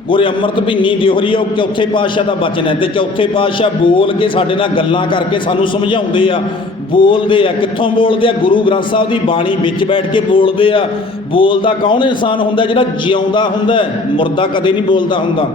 ਗੁਰੇ ਅੰਮ੍ਰਿਤ ਭਿੰਨੀ ਦਿਓਹਰੀ ਉਹ ਚੌਥੇ ਪਾਤਸ਼ਾਹ ਦਾ ਬਚਨ ਹੈ ਤੇ ਚੌਥੇ ਪਾਤਸ਼ਾਹ ਬੋਲ ਕੇ ਸਾਡੇ ਨਾਲ ਗੱਲਾਂ ਕਰਕੇ ਸਾਨੂੰ ਸਮਝਾਉਂਦੇ ਆ। ਬੋਲਦੇ ਆ ਕਿੱਥੋਂ ਬੋਲਦੇ ਆ? ਗੁਰੂ ਗ੍ਰੰਥ ਸਾਹਿਬ ਦੀ ਬਾਣੀ ਵਿੱਚ ਬੈਠ ਕੇ ਬੋਲਦੇ ਆ। ਬੋਲਦਾ ਕੌਣ ਇਨਸਾਨ ਹੁੰਦਾ ਜਿਹੜਾ ਜਿਉਂਦਾ ਹੁੰਦਾ ਹੈ, ਮੁਰਦਾ ਕਦੇ ਨਹੀਂ ਬੋਲਦਾ ਹੁੰਦਾ।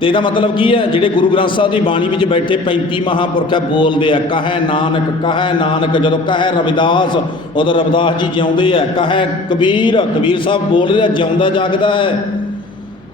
ਤੇ ਇਹਦਾ ਮਤਲਬ ਕੀ ਹੈ? ਜਿਹੜੇ ਗੁਰੂ ਗ੍ਰੰਥ ਸਾਹਿਬ ਦੀ ਬਾਣੀ ਵਿੱਚ ਬੈਠੇ 35 ਮਹਾਂਪੁਰਖ ਹੈ ਬੋਲਦੇ ਆ, ਕਹੈ ਨਾਨਕ ਕਹੈ ਨਾਨਕ, ਜਦੋਂ ਕਹੈ ਰਵਿਦਾਸ, ਉਦੋਂ ਰਵਿਦਾਸ ਜੀ ਜਿਉਂਦੇ ਆ। ਕਹੈ ਕਬੀਰ ਕਬੀਰ ਸਾਹਿਬ ਬੋਲਦੇ ਆ, ਜਿਉਂਦਾ ਜਾਗਦਾ ਹੈ।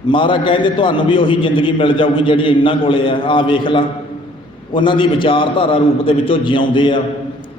ਮਹਾਰਾਜ ਕਹਿੰਦੇ, ਤੁਹਾਨੂੰ ਵੀ ਉਹੀ ਜ਼ਿੰਦਗੀ ਮਿਲ ਜਾਊਗੀ ਜਿਹੜੀ ਇਹਨਾਂ ਕੋਲੇ ਆ। ਆ ਵੇਖ ਲਾ, ਉਹਨਾਂ ਦੀ ਵਿਚਾਰਧਾਰਾ ਰੂਪ ਦੇ ਵਿੱਚੋਂ ਜਿਉਂਦੇ ਆ।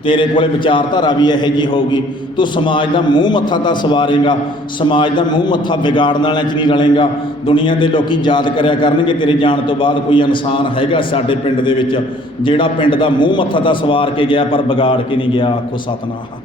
ਤੇਰੇ ਕੋਲੇ ਵਿਚਾਰਧਾਰਾ ਵੀ ਇਹੋ ਜੀ ਹੋਊਗੀ। ਤੂੰ ਸਮਾਜ ਦਾ ਮੂੰਹ ਮੱਥਾ ਤਾਂ ਸਵਾਰੇਗਾ। ਸਮਾਜ ਦਾ ਮੂੰਹ ਮੱਥਾ ਵਿਗਾੜਨ ਵਾਲਿਆਂ 'ਚ ਨਹੀਂ ਰਲੇਗਾ। ਦੁਨੀਆ ਦੇ ਲੋਕੀ ਯਾਦ ਕਰਿਆ ਕਰਨਗੇ, ਤੇਰੇ ਜਾਣ ਤੋਂ ਬਾਅਦ ਕੋਈ ਇਨਸਾਨ ਹੈਗਾ ਸਾਡੇ ਪਿੰਡ ਦੇ ਵਿੱਚ, ਜਿਹੜਾ ਪਿੰਡ ਦਾ ਮੂੰਹ ਮੱਥਾ ਤਾਂ ਸਵਾਰ ਕੇ ਗਿਆ ਪਰ ਵਿਗਾੜ ਕੇ ਨਹੀਂ ਗਿਆ। ਆਖੋ ਸਤਨਾਮ।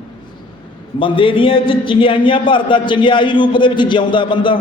ਬੰਦੇ ਦੀਆਂ ਇਹ ਚੰਗਿਆਈਆਂ ਭਰਦਾ ਚੰਗਿਆਈ ਰੂਪ ਦੇ ਵਿੱਚ ਜਿਉਂਦਾ ਬੰਦਾ।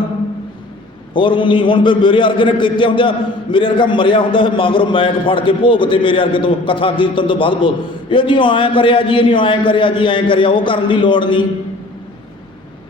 ਹੋਰ ਉਹ ਨਹੀਂ, ਹੁਣ ਵੀ ਮੇਰੇ ਵਰਗੇ ਨੇ ਕੀਤੇ ਹੁੰਦੇ ਮੇਰੇ ਵਰਗਾ ਮਰਿਆ ਹੁੰਦਾ ਫਿਰ ਮਗਰੋਂ ਮੈਕ ਫੜ ਕੇ ਭੋਗ ਤੇ ਮੇਰੇ ਵਰਗੇ ਤੋਂ ਕਥਾ ਕੀਰਤਨ ਤੋਂ ਬਾਅਦ ਬੋਲ। ਇਹ ਜੀ ਐਂ ਕਰਿਆ ਜੀ, ਇਹ ਐਂ ਕਰਿਆ ਜੀ, ਐਂ ਕਰਿਆ, ਉਹ ਕਰਨ ਦੀ ਲੋੜ ਨਹੀਂ।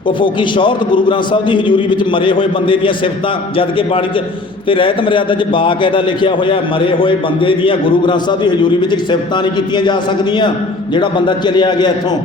ਉਹ ਫੋਕੀ ਸ਼ੌਹਰਤ ਗੁਰੂ ਗ੍ਰੰਥ ਸਾਹਿਬ ਦੀ ਹਜ਼ੂਰੀ ਵਿੱਚ ਮਰੇ ਹੋਏ ਬੰਦੇ ਦੀਆਂ ਸਿਫਤਾਂ, ਜਦ ਕਿ ਬਾਣੀ 'ਚ ਤੇ ਰਹਿਤ ਮਰਿਆਦਾ 'ਚ ਬਾਕਾਇਦਾ ਲਿਖਿਆ ਹੋਇਆ, ਮਰੇ ਹੋਏ ਬੰਦੇ ਦੀਆਂ ਗੁਰੂ ਗ੍ਰੰਥ ਸਾਹਿਬ ਦੀ ਹਜ਼ੂਰੀ ਵਿੱਚ ਸਿਫਤਾਂ ਨਹੀਂ ਕੀਤੀਆਂ ਜਾ ਸਕਦੀਆਂ, ਜਿਹੜਾ ਬੰਦਾ ਚਲਿਆ ਗਿਆ ਇੱਥੋਂ।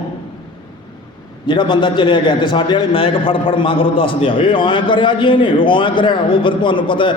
ਜਿਹੜਾ ਬੰਦਾ ਚਲਿਆ ਗਿਆ ਤੇ ਸਾਡੇ ਵਾਲੇ ਮੈਂ ਇੱਕ ਫੜ ਮਗਰੋਂ ਦੱਸਦੇ ਆ ਏ ਐਂ ਕਰਿਆ ਜੀ ਇਹਨੇ ਐਂ ਕਰਿਆ, ਉਹ ਫਿਰ ਤੁਹਾਨੂੰ ਪਤਾ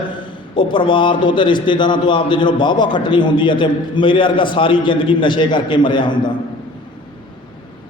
ਉਹ ਪਰਿਵਾਰ ਤੋਂ ਤੇ ਰਿਸ਼ਤੇਦਾਰਾਂ ਤੋਂ ਆਪਦੇ ਜਿਹਨੂੰ ਵਾਹਵਾ ਖੱਟਣੀ ਹੁੰਦੀ ਹੈ ਤੇ ਮੇਰੇ ਵਰਗਾ ਸਾਰੀ ਜ਼ਿੰਦਗੀ ਨਸ਼ੇ ਕਰਕੇ ਮਰਿਆ ਹੁੰਦਾ।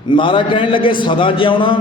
ਮਹਾਰਾਜ ਕਹਿਣ ਲੱਗੇ, ਸਦਾ ਜਿਉਣਾ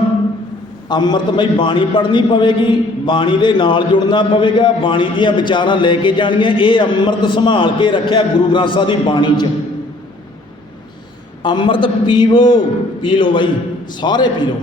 ਅੰਮ੍ਰਿਤਮਈ ਬਾਣੀ ਪੜ੍ਹਨੀ ਪਵੇਗੀ, ਬਾਣੀ ਦੇ ਨਾਲ ਜੁੜਨਾ ਪਵੇਗਾ, ਬਾਣੀ ਦੀਆਂ ਵਿਚਾਰਾਂ ਲੈ ਕੇ ਜਾਣੀਆਂ, ਇਹ ਅੰਮ੍ਰਿਤ ਸੰਭਾਲ ਕੇ ਰੱਖਿਆ ਗੁਰੂ ਗ੍ਰੰਥ ਸਾਹਿਬ ਦੀ ਬਾਣੀ 'ਚ। ਅੰਮ੍ਰਿਤ ਪੀਵੋ, ਪੀ ਲਓ ਬਾਈ। ਸਾਰੇ ਪੀ ਲਓ।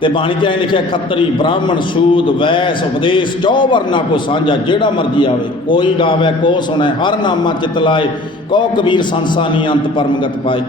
ਤੇ ਬਾਣੀ 'ਚ ਐ ਲਿਖਿਆ, ਖੱਤਰੀ, ਬ੍ਰਾਹਮਣ ਸੂਦ ਵੈਸ, ਉਪਦੇਸ਼ ਚੌ ਵਰਨਾ ਕੋ ਸਾਂਝਾ, ਜਿਹੜਾ ਮਰਜ਼ੀ ਆਵੇ। ਕੋਈ ਗਾਵੇ, ਕੋ ਸੁਣੈ, ਹਰ ਨਾਮਾ ਚਿਤ ਲਾਏ ਕੋ ਕਬੀਰ ਸੰਸਾ ਨੀ ਅੰਤ ਪਰਮਗਤ ਪਾਏ।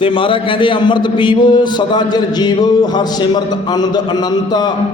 ਤੇ ਮਹਾਰਾਜ ਕਹਿੰਦੇ, ਅੰਮ੍ਰਿਤ ਪੀਵੋ, ਸਦਾ ਚਿਰ ਜੀਵੋ, ਹਰ ਸਿਮਰਤ ਆਨੰਦ ਅਨੰਤਾ।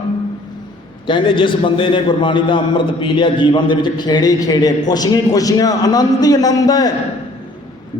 ਕਹਿੰਦੇ, ਜਿਸ ਬੰਦੇ ਨੇ ਗੁਰਬਾਣੀ ਦਾ ਅੰਮ੍ਰਿਤ ਪੀ ਲਿਆ, ਜੀਵਨ ਦੇ ਵਿੱਚ ਖੇੜੇ ਖੇੜੇ, ਖੁਸ਼ੀਆਂ ਖੁਸ਼ੀਆਂ, ਆਨੰਦ ਹੀ ਆਨੰਦ ਹੈ।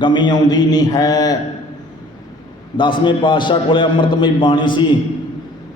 ਗਮੀ ਆਉਂਦੀ ਨਹੀਂ ਹੈ। ਦਸਵੇਂ ਪਾਤਸ਼ਾਹ ਕੋਲੇ ਅੰਮ੍ਰਿਤਮਈ ਬਾਣੀ ਸੀ।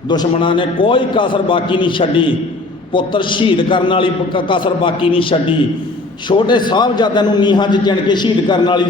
ਦੁਸ਼ਮਣਾਂ ਨੇ ਕੋਈ ਕਸਰ ਬਾਕੀ ਨਹੀਂ ਛੱਡੀ। ਪੁੱਤਰ ਸ਼ਹੀਦ ਕਰਨ ਵਾਲੀ ਕਸਰ ਬਾਕੀ ਨਹੀਂ ਛੱਡੀ। ਛੋਟੇ ਸਾਹਿਬਜ਼ਾਦਿਆਂ ਨੂੰ ਨੀਹਾਂ 'ਚ ਚਿਣ ਕੇ ਸ਼ਹੀਦ ਕਰਨ ਵਾਲੀ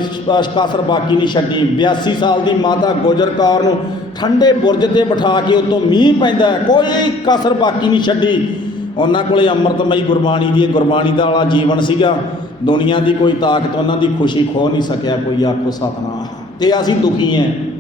ਕਸਰ ਬਾਕੀ ਨਹੀਂ ਛੱਡੀ। 82 ਸਾਲ ਦੀ ਮਾਤਾ ਗੁਜਰ ਕੌਰ ਨੂੰ ਠੰਡੇ ਬੁਰਜ ਤੇ ਬਿਠਾ ਕੇ ਉਤੋਂ ਮੀਂਹ ਪੈਂਦਾ ਕੋਈ ਕਸਰ ਬਾਕੀ ਨਹੀਂ ਛੱਡੀ। ਉਹਨਾਂ ਕੋਲੇ ਅੰਮ੍ਰਿਤਮਈ ਗੁਰਬਾਣੀ ਦੀ ਗੁਰਬਾਣੀ ਦਾ ਵਾਲਾ ਜੀਵਨ ਸੀਗਾ। ਦੁਨੀਆ ਦੀ ਕੋਈ ਤਾਕਤ, ਉਹਨਾਂ ਦੀ ਖੁਸ਼ੀ ਖੋ ਨਹੀਂ ਸਕਿਆ, ਕੋਈ ਆਖੋ ਸਤਨਾਮ। ਤੇ ਅਸੀਂ ਦੁਖੀ ਹਾਂ।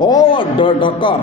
ਉਹ ਅੱਡ ਅੱਡ ਘਰ।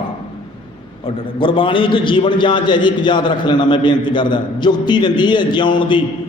ਅੱਡ ਗੁਰਬਾਣੀ ਇੱਕ ਜੀਵਨ ਜਾਂਚ ਹੈ ਜੀ, ਇੱਕ ਯਾਦ ਰੱਖ ਲੈਣਾ, ਮੈਂ ਬੇਨਤੀ ਕਰਦਾ। ਜੁਗਤੀ ਦਿੰਦੀ ਹੈ ਜਿਉਣ ਦੀ।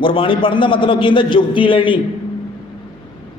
ਗੁਰਬਾਣੀ ਪੜ੍ਹਨ ਦਾ ਮਤਲਬ ਕੀ ਹੁੰਦਾ? ਜੁਗਤੀ ਲੈਣੀ।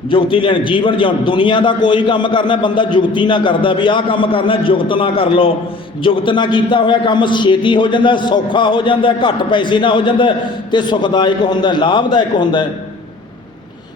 ਜੁਗਤੀ ਲੈਣ। ਜੀਵਨ ਜਿਉਣ। ਦੁਨੀਆ ਦਾ ਕੋਈ ਕੰਮ ਕਰਨਾ, ਬੰਦਾ ਜੁਗਤੀ ਨਾ ਕਰਦਾ ਵੀ ਆਹ ਕੰਮ ਕਰਨਾ, ਜੁਗਤ ਨਾ ਕਰ ਲਓ। ਜੁਗਤ ਨਾ ਕੀਤਾ ਹੋਇਆ ਕੰਮ ਛੇਤੀ ਹੋ ਜਾਂਦਾ, ਸੌਖਾ ਹੋ ਜਾਂਦਾ, ਘੱਟ ਪੈਸੇ ਨਾ ਹੋ ਜਾਂਦਾ ਤੇ ਸੁਖਦਾਇਕ ਹੁੰਦਾ, ਲਾਭਦਾਇਕ ਹੁੰਦਾ।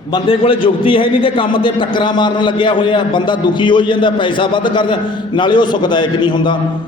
ਬੰਦੇ ਕੋਲੇ ਜੁਗਤੀ ਹੈ ਨਹੀਂ ਤੇ ਕੰਮ ਤੇ ਟੱਕਰਾਂ ਮਾਰਨ ਲੱਗਿਆ ਹੋਇਆ, ਬੰਦਾ ਦੁਖੀ ਹੋਈ ਜਾਂਦਾ, ਪੈਸਾ ਵੱਧ ਕਰਦਾ, ਨਾਲੇ ਉਹ ਸੁਖਦਾਇਕ ਨਹੀਂ ਹੁੰਦਾ।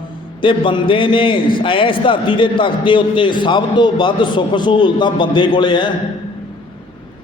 ਤੇ ਬੰਦੇ ਨੇ ਐਸ ਧਰਤੀ ਦੇ ਤਖਤ ਦੇ ਉੱਤੇ ਸਭ ਤੋਂ ਵੱਧ ਸੁੱਖ ਸਹੂਲਤਾਂ ਬੰਦੇ ਕੋਲੇ ਐ।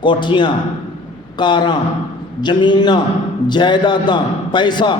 ਕੋਠੀਆਂ, ਕਾਰਾਂ, ਜ਼ਮੀਨਾਂ, ਜਾਇਦਾਦਾਂ, ਪੈਸਾ,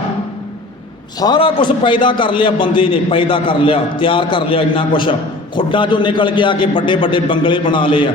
ਸਾਰਾ ਕੁਝ ਪੈਦਾ ਕਰ ਲਿਆ ਬੰਦੇ ਨੇ, ਪੈਦਾ ਕਰ ਲਿਆ, ਤਿਆਰ ਕਰ ਲਿਆ ਇੰਨਾ ਕੁਝ ਖੁੱਡਾਂ ਚੋਂ ਨਿਕਲ ਕੇ ਆ ਕੇ ਵੱਡੇ ਵੱਡੇ ਬੰਗਲੇ ਬਣਾ ਲਏ ਆ।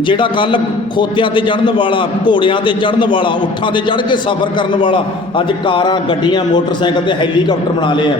ਜਿਹੜਾ ਕੱਲ ਖੋਤਿਆਂ ਤੇ ਚੜਨ ਵਾਲਾ, ਘੋੜਿਆਂ ਤੇ ਚੜਨ ਵਾਲਾ ਉੱਠਾਂ ਤੇ ਚੜ ਕੇ ਸਫ਼ਰ ਕਰਨ ਵਾਲਾ, ਅੱਜ ਕਾਰਾਂ, ਗੱਡੀਆਂ, ਮੋਟਰਸਾਈਕਲ ਤੇ ਹੈਲੀਕਾਪਟਰ ਬਣਾ ਲਏ ਆ।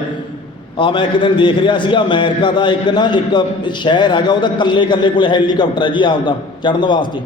ਆ ਮੈਂ ਇੱਕ ਦਿਨ ਦੇਖ ਰਿਹਾ ਸੀਗਾ, ਅਮਰੀਕਾ ਦਾ ਇੱਕ ਨਾ, ਇੱਕ ਸ਼ਹਿਰ ਹੈਗਾ, ਉਹਦਾ ਕੱਲੇ ਕੱਲੇ ਕੋਲ ਹੈਲੀਕਾਪਟਰ ਹੈ ਜੀ ਆਪਦਾ ਚੜਨ ਵਾਸਤੇ।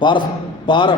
ਪਰ ਪਰ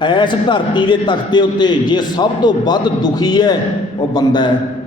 ਐਸ ਧਰਤੀ ਦੇ ਤਖਤੇ ਉੱਤੇ ਜੇ ਸਭ ਤੋਂ ਵੱਧ ਦੁਖੀ ਹੈ, ਉਹ ਬੰਦਾ ਹੈ।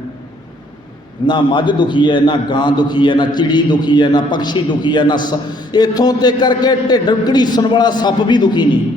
ਨਾ ਮੱਝ ਦੁਖੀ ਹੈ, ਨਾ ਗਾਂ ਦੁਖੀ ਹੈ, ਨਾ ਚਿੜੀ ਦੁਖੀ ਹੈ, ਨਾ ਪੰਛੀ ਦੁਖੀ ਹੈ, ਨਾ ਸ- ਇੱਥੋਂ ਤੇ ਕਰਕੇ ਢਿੱਡ ਘੜੀਸਣ ਵਾਲਾ ਸੱਪ ਵੀ ਦੁਖੀ ਨਹੀਂ।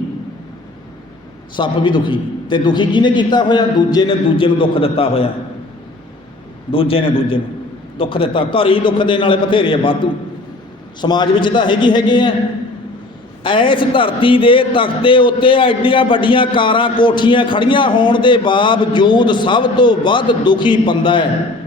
ਸੱਪ ਵੀ ਦੁਖੀ। ਨਹੀਂ। ਤੇ ਦੁਖੀ ਕਿਹਨੇ ਕੀਤਾ ਹੋਇਆ? ਦੂਜੇ ਨੇ ਦੂਜੇ ਨੂੰ ਦੁੱਖ ਦਿੱਤਾ ਹੋਇਆ। ਦੂਜੇ ਨੇ ਦੂਜੇ ਨੂੰ ਦੁੱਖ ਦਿੱਤਾ। ਘਰ ਹੀ ਦੁੱਖ ਦੇਣ ਵਾਲੇ ਬਥੇਰੇ ਆ ਵਾਧੂ ਸਮਾਜ ਵਿੱਚ ਤਾਂ ਹੈਗੀ ਹੈਗੇ ਆ। ਐਸ ਧਰਤੀ ਦੇ ਤਖਤੇ ਉੱਤੇ ਐਡੀਆਂ ਵੱਡੀਆਂ ਕਾਰਾਂ ਕੋਠੀਆਂ ਖੜੀਆਂ ਹੋਣ ਦੇ ਬਾਵਜੂਦ ਸਭ ਤੋਂ ਵੱਧ ਦੁਖੀ ਬੰਦਾ ਹੈ।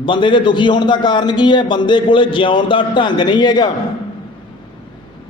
ਬੰਦੇ ਦੇ ਦੁਖੀ ਹੋਣ ਦਾ ਕਾਰਨ ਕੀ ਹੈ? ਬੰਦੇ ਕੋਲੇ ਜਿਉਣ ਦਾ ਢੰਗ ਨਹੀਂ ਹੈਗਾ।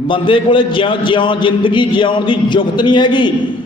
ਬੰਦੇ ਕੋਲੇ ਜਿਉ ਜਿਉ ਜ਼ਿੰਦਗੀ ਜਿਉਣ ਦੀ ਜੁਗਤ ਨਹੀਂ ਹੈਗੀ।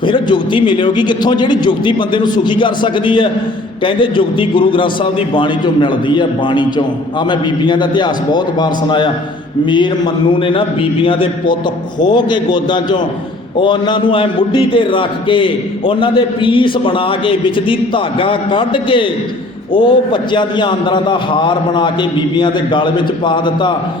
ਫਿਰ ਜੁਗਤੀ ਮਿਲੇਗੀ ਕਿੱਥੋਂ? ਜਿਹੜੀ ਜੁਗਤੀ ਬੰਦੇ ਨੂੰ ਸੁਖੀ ਕਰ ਸਕਦੀ ਹੈ। ਕਹਿੰਦੇ ਜੁਗਤੀ ਗੁਰੂ ਗ੍ਰੰਥ ਸਾਹਿਬ ਦੀ ਬਾਣੀ ਚੋਂ ਮਿਲਦੀ ਹੈ, ਬਾਣੀ ਚੋਂ। ਆ ਮੈਂ ਬੀਬੀਆਂ ਦਾ ਇਤਿਹਾਸ ਬਹੁਤ ਵਾਰ ਸੁਣਾਇਆ। ਮੀਰ ਮੰਨੂ ਨੇ ਨਾ ਬੀਬੀਆਂ ਦੇ ਪੁੱਤ ਖੋ ਕੇ ਗੋਦਾਂ ਚੋਂ ਉਹਨਾਂ ਨੂੰ ਐ ਮੁੱਢੀ ਤੇ ਰੱਖ ਕੇ, ਉਹਨਾਂ ਦੇ ਪੀਸ ਬਣਾ ਕੇ, ਵਿੱਚ ਦੀ ਧਾਗਾ ਕੱਢ ਕੇ ਉਹ ਬੱਚਿਆਂ ਦੀਆਂ ਅੰਦਰਾਂ ਦਾ ਹਾਰ ਬਣਾ ਕੇ ਬੀਬੀਆਂ ਦੇ ਗਲ ਵਿੱਚ ਪਾ ਦਿੱਤਾ।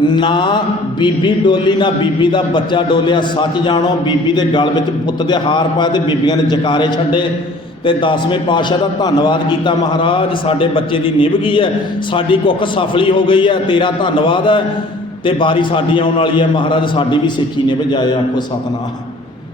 ਨਾ ਬੀਬੀ ਡੋਲੀ, ਨਾ ਬੀਬੀ ਦਾ ਬੱਚਾ ਡੋਲਿਆ। ਸੱਚ ਜਾਣੋ, ਬੀਬੀ ਦੇ ਗਲ ਵਿੱਚ ਪੁੱਤ ਦੇ ਹਾਰ ਪਾਇਆ ਤੇ ਬੀਬੀਆਂ ਨੇ ਜਕਾਰੇ ਛੱਡੇ। ਤੇ 10ਵੇਂ ਪਾਤਸ਼ਾਹ ਦਾ ਧੰਨਵਾਦ ਕੀਤਾ ਮਹਾਰਾਜ। ਸਾਡੇ ਬੱਚੇ ਦੀ ਨਿਭ ਗਈ ਹੈ। ਸਾਡੀ ਕੁੱਖ ਸਫਲੀ ਹੋ ਗਈ ਹੈ। ਤੇਰਾ ਧੰਨਵਾਦ ਹੈ। ਤੇ ਬਾਰੀ ਸਾਡੀ ਆਉਣ ਵਾਲੀ ਹੈ। ਮਹਾਰਾਜ, ਸਾਡੀ ਵੀ ਸਿੱਖੀ ਨਿਭ ਜਾਏ। ਆਖੋ ਸਤਨਾਮ।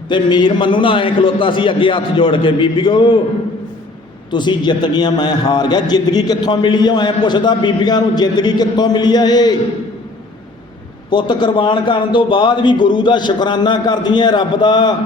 ਤੇ ਮੀਰ ਮੰਨੂ ਨਾ ਐ ਖਲੋਤਾ ਸੀ, ਅੱਗੇ ਹੱਥ ਜੋੜ ਕੇ ਬੀਬੀ ਬੀਬੀਓ। ਤੁਸੀਂ ਜਿੱਤ ਗਈਆਂ, ਮੈਂ ਹਾਰ ਗਿਆ। ਜ਼ਿੰਦਗੀ ਕਿੱਥੋਂ ਮਿਲੀ ਆ? ਐ ਪੁੱਛਦਾ, ਬੀਬੀਆਂ ਨੂੰ ਜ਼ਿੰਦਗੀ ਕਿੱਥੋਂ ਮਿਲੀ ਆ ਇਹ? ਪੁੱਤ ਕੁਰਬਾਨ ਕਰਨ ਤੋਂ ਬਾਅਦ ਵੀ ਗੁਰੂ ਦਾ ਸ਼ੁਕਰਾਨਾ ਕਰਦੀਆਂ ਰੱਬ ਦਾ।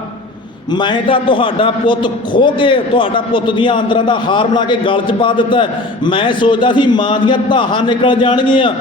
ਮੈਂ ਤਾਂ ਤੁਹਾਡਾ ਪੁੱਤ ਖੋ ਕੇ, ਤੁਹਾਡਾ ਪੁੱਤ ਦੀਆਂ ਅੰਦਰਾਂ ਦਾ ਹਾਰ ਬਣਾ ਕੇ ਗਲ 'ਚ ਪਾ ਦਿੱਤਾ ਮੈਂ ਸੋਚਦਾ ਸੀ ਮਾਂ ਦੀਆਂ ਧਾਹਾਂ ਨਿਕਲ ਜਾਣਗੀਆਂ।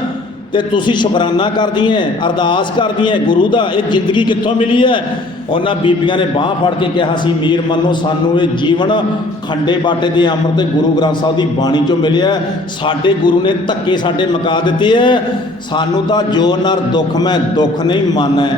ਤੇ ਤੁਸੀਂ ਸ਼ੁਕਰਾਨਾ ਕਰਦੀਆਂ ਅਰਦਾਸ ਕਰਦੀਆਂ ਗੁਰੂ ਦਾ, ਇਹ ਜ਼ਿੰਦਗੀ ਕਿੱਥੋਂ ਮਿਲੀ ਹੈ? ਉਹਨਾਂ ਬੀਬੀਆਂ ਨੇ ਬਾਹ ਫੜ ਕੇ ਕਿਹਾ ਸੀ, ਮੀਰ ਮੰਨੋ, ਸਾਨੂੰ ਇਹ ਜੀਵਨ ਖੰਡੇ ਬਾਟੇ ਦੇ ਅੰਮ੍ਰਿਤ ਤੇ ਗੁਰੂ ਗ੍ਰੰਥ ਸਾਹਿਬ ਦੀ ਬਾਣੀ ਚੋਂ ਮਿਲਿਆ ਸਾਡੇ ਗੁਰੂ ਨੇ ਧੱਕੇ ਸਾਡੇ ਮਕਾ ਦਿੱਤੇ ਹੈ। ਸਾਨੂੰ ਤਾਂ ਜੋ ਨਰ ਦੁੱਖ, ਮੈਂ ਦੁੱਖ ਨਹੀਂ ਮਾਨੈ।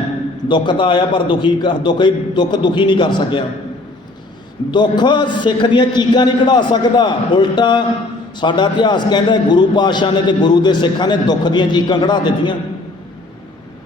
ਦੁੱਖ ਤਾਂ ਆਇਆ, ਪਰ ਦੁਖੀ ਕਰ- ਦੁੱਖ ਹੀ, ਦੁੱਖ ਦੁਖੀ ਨਹੀਂ ਕਰ ਸਕਿਆ। ਦੁੱਖ ਸਿੱਖ ਦੀਆਂ ਚੀਕਾਂ ਨਹੀਂ ਕਢਾ ਸਕਦਾ। ਉਲਟਾ ਸਾਡਾ ਇਤਿਹਾਸ ਕਹਿੰਦਾ ਗੁਰੂ ਪਾਤਸ਼ਾਹ ਨੇ ਤੇ ਗੁਰੂ ਦੇ ਸਿੱਖਾਂ ਨੇ ਦੁੱਖ ਦੀਆਂ ਚੀਕਾਂ ਕਢਾ ਦਿੱਤੀਆਂ।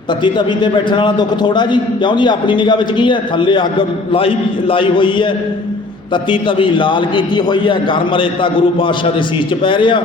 ਤੱਤੀ ਤਵੀ ਤੇ ਬੈਠਣ ਵਾਲਾ ਦੁੱਖ ਥੋੜਾ ਜੀ। ਕਿਉਂ ਜੀ? ਆਪਣੀ ਨਿਗਾਹ ਵਿੱਚ ਕੀ ਹੈ? ਥੱਲੇ ਅੱਗ ਲਾਈ ਲਾਈ ਹੋਈ ਹੈ। ਤੱਤੀ ਤਵੀ ਲਾਲ ਕੀਤੀ ਹੋਈ ਹੈ। ਗਰਮ ਰੇਤਾ ਗੁਰੂ ਪਾਤਸ਼ਾਹ ਦੇ ਸੀਸ 'ਚ ਪੈ ਰਿਹਾ।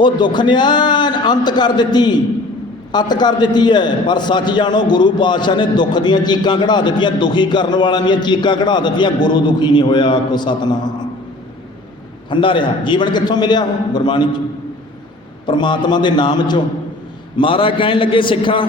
ਉਹ ਦੁੱਖ ਨੇ ਐਨ ਅੰਤ ਕਰ ਦਿੱਤੀ। ਅੱਤ ਕਰ ਦਿੱਤੀ ਹੈ। ਪਰ ਸੱਚ ਜਾਣੋ, ਗੁਰੂ ਪਾਤਸ਼ਾਹ ਨੇ ਦੁੱਖ ਦੀਆਂ ਚੀਕਾਂ ਕਢਾ ਦਿੱਤੀਆਂ। ਦੁਖੀ ਕਰਨ ਵਾਲਿਆਂ ਦੀਆਂ ਚੀਕਾਂ ਕਢਾ ਦਿੱਤੀਆਂ। ਗੁਰੂ ਦੁਖੀ ਨਹੀਂ ਹੋਇਆ। ਆਖੋ, ਸਤਨਾਮ। ਠੰਡਾ ਰਿਹਾ। ਜੀਵਨ ਕਿੱਥੋਂ ਮਿਲਿਆ? ਉਹ ਗੁਰਬਾਣੀ 'ਚੋਂ। ਪਰਮਾਤਮਾ ਦੇ ਨਾਮ ਚੋਂ। ਮਹਾਰਾਜ ਕਹਿਣ ਲੱਗੇ, ਸਿੱਖਾਂ,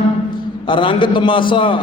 ਰੰਗ ਤਮਾਸਾ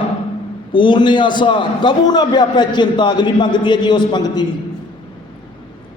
ਪੂਰਨ ਆਸਾ ਕਬੂ ਨਾ ਵਿਆਪੈ ਚਿੰਤਾ, ਅਗਲੀ ਪੰਕਤੀ ਹੈ ਜੀ ਉਸ ਪੰਕਤੀ ਦੀ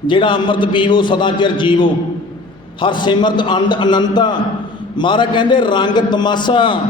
ਜਿਹੜਾ ਅੰਮ੍ਰਿਤ ਪੀਵੋ, ਸਦਾ ਚਿਰ ਜੀਵੋ। ਹਰ ਸਿਮਰਤ ਅੰਡ ਅਨੰਤਾ। ਮਹਾਰਾਜ ਕਹਿੰਦੇ, ਰੰਗ ਤਮਾਸਾ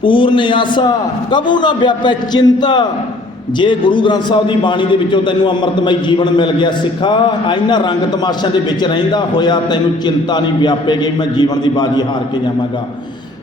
ਪੂਰਨ ਆਸਾ ਕਬੂ ਨਾ ਵਿਆਪੈ ਚਿੰਤਾ। ਜੇ ਗੁਰੂ ਗ੍ਰੰਥ ਸਾਹਿਬ ਦੀ ਬਾਣੀ ਦੇ ਵਿੱਚੋਂ ਤੈਨੂੰ ਅੰਮ੍ਰਿਤਮਈ ਜੀਵਨ ਮਿਲ ਗਿਆ, ਸਿੱਖਾ ਇਹਨਾਂ ਰੰਗ ਤਮਾਸ਼ਿਆਂ ਦੇ ਵਿੱਚ ਰਹਿੰਦਾ ਹੋਇਆ, ਤੈਨੂੰ ਚਿੰਤਾ ਨਹੀਂ ਵਿਆਪੇਗੀ, ਮੈਂ ਜੀਵਨ ਦੀ ਬਾਜੀ ਹਾਰ ਕੇ ਜਾਵਾਂਗਾ।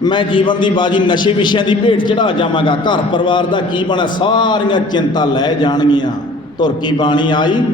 ਮੈਂ ਜੀਵਨ ਦੀ ਬਾਜੀ? ਨਸ਼ੇ ਵਿਸ਼ਿਆਂ ਦੀ ਭੇਟ ਚੜਾ ਜਾਵਾਂਗਾ। ਘਰ ਪਰਿਵਾਰ ਦਾ ਕੀ ਬਣਾ? ਸਾਰੀਆਂ ਚਿੰਤਾ ਲੈ ਜਾਣਗੀਆਂ। ਧੁਰ ਕੀ ਬਾਣੀ ਆਈ?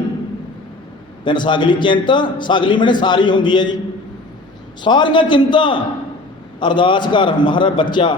ਤੈਨੂੰ ਸਾਗਲੀ ਚਿੰਤ? ਸਾਗਲੀ ਮਨੇ ਸਾਰੀ ਹੁੰਦੀ ਹੈ ਜੀ। ਸਾਰੀਆਂ ਚਿੰਤਾ। ਅਰਦਾਸ ਕਰ, ਮਹਾਰਾਜ ਬੱਚਾ,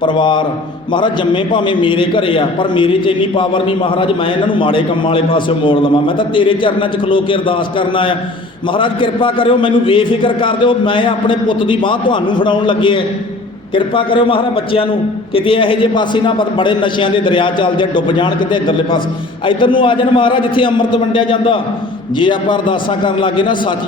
ਪਰਿਵਾਰ। ਮਹਾਰਾਜ ਜੰਮੇ ਭਾਵੇਂ ਮੇਰੇ ਘਰੇ ਆ, ਪਰ ਮੇਰੇ 'ਚ ਇੰਨੀ ਪਾਵਰ ਨਹੀਂ। ਮਹਾਰਾਜ, ਮੈਂ ਇਹਨਾਂ ਨੂੰ ਮਾੜੇ ਕੰਮਾਂ ਵਾਲੇ ਪਾਸੇ ਮੋੜ ਲਵਾਂ। ਮੈਂ ਤਾਂ ਤੇਰੇ ਚਰਨਾਂ 'ਚ ਖਲੋ ਕੇ ਅਰਦਾਸ ਕਰਨ ਆਇਆ। ਮਹਾਰਾਜ, ਕਿਰਪਾ ਕਰਿਓ, ਮੈਨੂੰ ਬੇਫਿਕਰ ਕਰ ਦਿਓ। ਮੈਂ ਆਪਣੇ ਪੁੱਤ ਦੀ ਬਾਹ ਤੁਹਾਨੂੰ ਫੜਾਉਣ ਲੱਗੇ ਆ ਕਿਰਪਾ ਕਰਿਓ ਮਹਾਰਾਜ ਬੱਚਿਆਂ ਨੂੰ ਕਿਤੇ ਇਹੋ ਜਿਹੇ ਪਾਸੇ ਨਾ ਬ- ਬੜੇ ਨਸ਼ਿਆਂ ਦੇ ਦਰਿਆ ਚੱਲਦੇ ਡੁੱਬ ਜਾਣ ਕਿਤੇ ਇੱਧਰਲੇ ਪਾਸੇ। ਇੱਧਰ ਨੂੰ ਆ ਜਾਣ ਮਹਾਰਾਜ ਜਿੱਥੇ ਅੰਮ੍ਰਿਤ ਵੰਡਿਆ ਜਾਂਦਾ। ਜੇ ਆਪਾਂ ਅਰਦਾਸਾਂ ਕਰਨ ਲੱਗੇ ਨਾ ਸੱਚ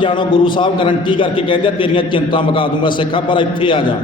ਜਾਣੋ ਗੁਰੂ ਸਾਹਿਬ ਗਰੰਟੀ ਕਰਕੇ ਕਹਿੰਦੇ ਆ, ਤੇਰੀਆਂ ਚਿੰਤਾ ਮੁਕਾ ਦੂੰਗਾ ਸਿੱਖਾ ਪਰ ਇੱਥੇ ਆ ਜਾ।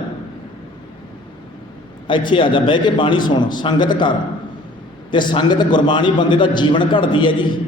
ਇੱਥੇ ਆ ਜਾ ਬਹਿ ਕੇ ਬਾਣੀ ਸੁਣ ਸੰਗਤ ਕਰ। ਤੇ ਸੰਗਤ ਗੁਰਬਾਣੀ ਬੰਦੇ ਦਾ ਜੀਵਨ ਘੜਦੀ ਹੈ ਜੀ।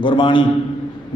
ਗੁਰਬਾਣੀ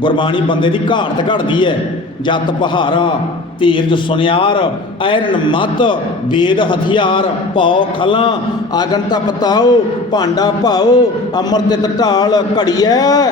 ਗੁਰਬਾਣੀ ਬੰਦੇ ਦੀ ਘਾਟ ਘੜਦੀ ਹੈ। ਜੱਤ ਪਹਾਰਾ ਧੀਰਜ ਸੁਨਿਆਰ ਐਰਨ ਮਤ ਵੇਦ ਹਥਿਆਰ ਭਉ ਖਲਾਂ ਆਗਨ ਤਪਤਾਓ ਭਾਂਡਾ ਭਾਓ ਅਮਰਤਿਤ ਢਾਲ ਘੜੀਐ,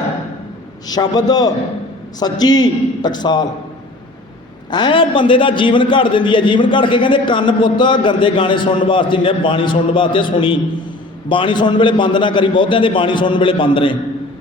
ਸ਼ਬਦ ਸੱਚੀ ਟਕਸਾਲ। ਐ ਬੰਦੇ ਦਾ ਜੀਵਨ ਘੜ ਦਿੰਦੀ ਹੈ ਜੀਵਨ ਘੜ ਕੇ ਕਹਿੰਦੇ, ਕੰਨ ਪੁੱਤ, ਗੰਦੇ ਗਾਣੇ ਸੁਣਨ ਵਾਸਤੇ ਨੇ ਬਾਣੀ ਸੁਣਨ ਵਾਸਤੇ ਸੁਣੀ। ਬਾਣੀ ਸੁਣਨ ਵੇਲੇ ਬੰਦ ਨਾ ਕਰੀ, ਬਹੁਤਿਆਂ ਦੇ ਬਾਣੀ ਸੁਣਨ ਵੇਲੇ ਬੰਦ ਨੇ।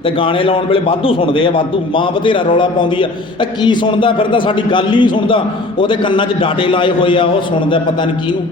ਤੇ ਗਾਣੇ ਲਾਉਣ ਵੇਲੇ ਵਾਧੂ ਸੁਣਦੇ ਆ, ਵਾਧੂ ਮਾਂ ਬਥੇਰਾ ਰੌਲਾ ਪਾਉਂਦੀ ਆ। ਇਹ ਕੀ ਸੁਣਦਾ ਫਿਰਦਾ ਸਾਡੀ ਗੱਲ ਹੀ ਨਹੀਂ ਸੁਣਦਾ। ਉਹਦੇ ਕੰਨਾਂ 'ਚ ਡਾਟੇ ਲਾਏ ਹੋਏ ਆ, ਉਹ ਸੁਣਦਾ ਪਤਾ ਨਹੀਂ ਕਿਹਨੂੰ।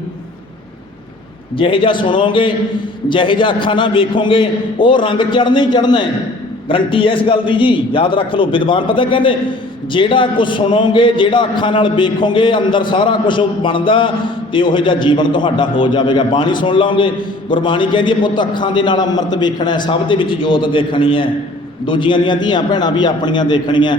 ਜਿਹੇ ਜਿਹਾ ਸੁਣੋਗੇ, ਜਿਹੇ ਜਿਹਾ ਅੱਖਾਂ ਨਾਲ ਵੇਖੋਗੇ, ਉਹ ਰੰਗ ਚੜ੍ਹਨਾ ਹੀ ਚੜ੍ਹਨਾ ਹੈ। ਗਰੰਟੀ ਹੈ ਇਸ ਗੱਲ ਦੀ ਜੀ, ਯਾਦ ਰੱਖ ਲਓ, ਵਿਦਵਾਨ ਪਤਾ ਕਹਿੰਦੇ, ਜਿਹੜਾ ਕੁਝ ਸੁਣੋਗੇ, ਜਿਹੜਾ ਅੱਖਾਂ ਨਾਲ ਵੇਖੋਗੇ, ਅੰਦਰ ਸਾਰਾ ਕੁਝ ਬਣਦਾ ਤੇ ਉਹੋ ਜਿਹਾ ਜੀਵਨ ਤੁਹਾਡਾ ਹੋ ਜਾਵੇਗਾ। ਬਾਣੀ ਸੁਣ ਲਓਗੇ, ਗੁਰਬਾਣੀ ਕਹਿੰਦੀ ਹੈ, ਪੁੱਤ ਅੱਖਾਂ ਦੇ ਨਾਲ ਅੰਮ੍ਰਿਤ ਵੇਖਣਾ ਹੈ, ਸਭ ਦੇ ਵਿੱਚ ਜੋਤ ਦੇਖਣੀ ਹੈ। ਦੂਜੀਆਂ ਦੀਆਂ ਧੀਆਂ ਭੈਣਾਂ ਵੀ ਆਪਣੀਆਂ ਦੇਖਣੀਆਂ,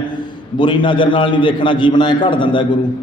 ਬੁਰੀ ਨਜ਼ਰ ਨਾਲ ਨਹੀਂ ਦੇਖਣਾ, ਜੀਵਨ ਐ ਘੜ ਦਿੰਦਾ ਗੁਰੂ।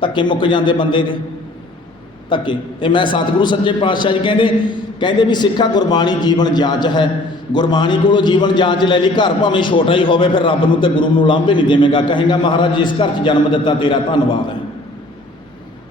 ਧੱਕੇ ਮੁੱਕ ਜਾਂਦੇ ਬੰਦੇ ਦੇ। ਧੱਕੇ। ਤੇ ਮੈਂ ਸਤਿਗੁਰੂ ਸੱਚੇ ਪਾਤਸ਼ਾਹ ਜੀ ਕਹਿੰਦੇ ਕਹਿੰਦੇ ਵੀ ਸਿੱਖਾ ਗੁਰਬਾਣੀ ਜੀਵਨ ਜਾਚ ਹੈ। ਗੁਰਬਾਣੀ ਕੋਲੋਂ ਜੀਵਨ ਜਾਂਚ ਲੈ ਲਈ, ਘਰ ਭਾਵੇਂ ਛੋਟਾ ਹੀ ਹੋਵੇ, ਫਿਰ ਰੱਬ ਨੂੰ ਤੇ ਗੁਰੂ ਨੂੰ ਲਾਂਭੇ ਨਹੀਂ ਦੇਵੇਂਗਾ। ਕਹੇਗਾ, ਮਹਾਰਾਜ, ਜਿਸ ਘਰ 'ਚ ਜਨਮ ਦਿੱਤਾ, ਤੇਰਾ ਧੰਨਵਾਦ ਹੈ।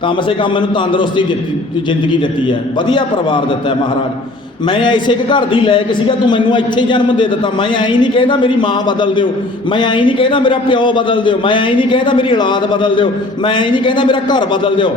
ਕੰਮ ਸੇ ਕੰਮ ਮੈਨੂੰ ਤੰਦਰੁਸਤੀ ਦਿੱਤੀ, ਜ਼ਿੰਦਗੀ ਦਿੱਤੀ ਹੈ। ਵਧੀਆ ਪਰਿਵਾਰ ਦਿੱਤਾ ਹੈ, ਮਹਾਰਾਜ। ਮੈਂ ਐਸੇ ਇੱਕ ਘਰ ਦੀ ਲੈ ਕੇ ਸੀਗਾ, ਤੂੰ ਮੈਨੂੰ ਇੱਥੇ ਹੀ ਜਨਮ ਦੇ ਦਿੱਤਾ। ਮੈਂ ਐਂ ਨਹੀਂ ਕਹਿੰਦਾ ਮੇਰੀ ਮਾਂ ਬਦਲ ਦਿਓ। ਮੈਂ ਐਂ ਨਹੀਂ ਕਹਿੰਦਾ ਮੇਰਾ ਪਿਓ ਬਦਲ ਦਿਓ। ਮੈਂ ਐਂ ਨਹੀਂ ਕਹਿੰਦਾ ਮੇਰੀ ਔਲਾਦ ਬਦਲ ਦਿਓ। ਮੈਂ ਐਂ ਨਹੀਂ ਕਹਿੰਦਾ ਮੇਰਾ ਘਰ ਬਦਲ ਦਿਓ।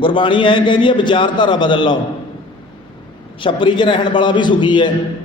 ਗੁਰਬਾਣੀ ਐਂ ਕਹਿੰਦੀ ਹੈ, ਵਿਚਾਰਧਾਰਾ ਬਦਲ ਲਓ। ਛੱਪਰੀ 'ਚ ਰਹਿਣ ਵਾਲਾ ਵੀ ਸੁਖੀ ਹੈ।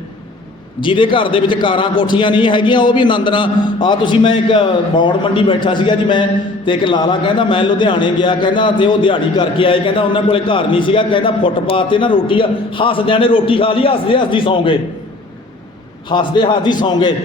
ਜਿਹਦੇ ਘਰ ਦੇ ਵਿੱਚ ਕਾਰਾਂ ਕੋਠੀਆਂ ਨਹੀਂ ਹੈਗੀਆਂ, ਉਹ ਵੀ ਆਨੰਦ ਨਾਲ। ਆ ਤੁਸੀਂ ਮੈਂ ਇੱਕ ਬੌੜ ਮੰਡੀ ਬੈਠਾ ਸੀਗਾ ਜੀ ਮੈਂ, ਤੇ ਇੱਕ ਲਾਲਾ ਕਹਿੰਦਾ, ਮੈਂ ਲੁਧਿਆਣੇ ਗਿਆ, ਕਹਿੰਦਾ ਤੇ ਉਹ ਦਿਹਾੜੀ ਕਰਕੇ ਆਏ, ਕਹਿੰਦਾ ਉਹਨਾਂ ਕੋਲੇ ਘਰ ਨਹੀਂ ਸੀਗਾ, ਕਹਿੰਦਾ ਫੁੱਟਪਾਥ ਤੇ ਨਾ ਰੋਟੀ ਹੱਸਦਿਆਂ ਨੇ ਰੋਟੀ ਖਾ ਲਈ, ਹੱਸਦੇ ਹੱਸਦੀ ਸੌਂ ਗਏ। ਹੱਸਦੇ ਹੱਸਦੀ ਸੌਂ ਗਏ।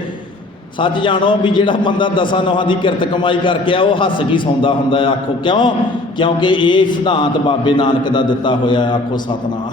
ਸੱਚ ਜਾਣੋ ਵੀ ਜਿਹੜਾ ਬੰਦਾ ਦਸਾਂ ਨੌਹਾਂ ਦੀ ਕਿਰਤ ਕਮਾਈ ਕਰਕੇ ਆ, ਉਹ ਹੱਸ ਕੀ ਸੌਂਦਾ ਹੁੰਦਾ ਹੈ ਆਖੋ ਕਿਉਂ? ਕਿਉਂਕਿ ਇਹ ਸਿਧਾਂਤ ਬਾਬੇ ਨਾਨਕ ਦਾ ਦਿੱਤਾ ਹੋਇਆ ਆਖੋ ਸਤਨਾਮ।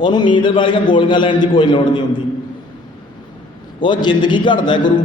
ਉਹਨੂੰ ਨੀਂਦ ਵਾਲੀਆਂ ਗੋਲੀਆਂ ਲੈਣ ਦੀ ਕੋਈ ਲੋੜ ਨਹੀਂ ਹੁੰਦੀ। ਉਹ ਜ਼ਿੰਦਗੀ ਘੜਦਾ ਗੁਰੂ।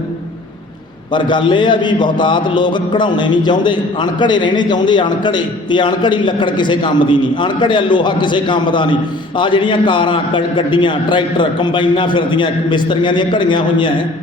ਪਰ ਗੱਲ ਇਹ ਆ ਵੀ ਬਹੁਤਾਤ ਲੋਕ ਕਢਾਉਣੇ ਨਹੀਂ ਚਾਹੁੰਦੇ, ਅਣਕੜੇ ਰਹਿਣੇ ਚਾਹੁੰਦੇ ਅਣਕੜੇ ਤੇ ਅਣਕੜੀ ਲੱਕੜ ਕਿਸੇ ਕੰਮ ਦੀ ਨਹੀਂ, ਅਣਕੜਿਆ ਲੋਹਾ ਕਿਸੇ ਕੰਮ ਦਾ ਨਹੀਂ। ਆ ਜਿਹੜੀਆਂ ਕਾਰਾਂ, ਕ- ਗੱਡੀਆਂ, ਟਰੈਕਟਰ, ਕੰਬਾਈਨਾਂ ਫਿਰਦੀਆਂ, ਮਿਸਤਰੀਆਂ ਦੀਆਂ ਘੜੀਆਂ ਹੋਈਆਂ ਹੈ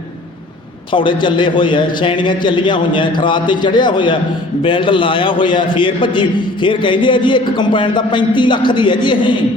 ਥੌੜੇ ਚੱਲੇ ਹੋਏ ਆ ਛੈਣੀਆਂ ਚੱਲੀਆਂ ਹੋਈਆਂ ਖਰਾਤ ਤੇ ਚੜਿਆ ਹੋਇਆ, ਬੈਲਟ ਲਾਇਆ ਹੋਇਆ, ਫੇਰ ਭੱਜੀ, ਫੇਰ ਕਹਿੰਦੇ ਆ ਜੀ ਇੱਕ ਕੰਪਾਈਨ ਦਾ 35 ਲੱਖ ਦੀ ਹੈ ਜੀ ਇਹ।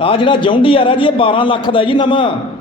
ਆ ਜਿਹੜਾ ਜੌਂਡੀਆਰ ਆ ਜੀ, ਇਹ 12 ਲੱਖ ਦਾ ਜੀ ਨਵਾਂ।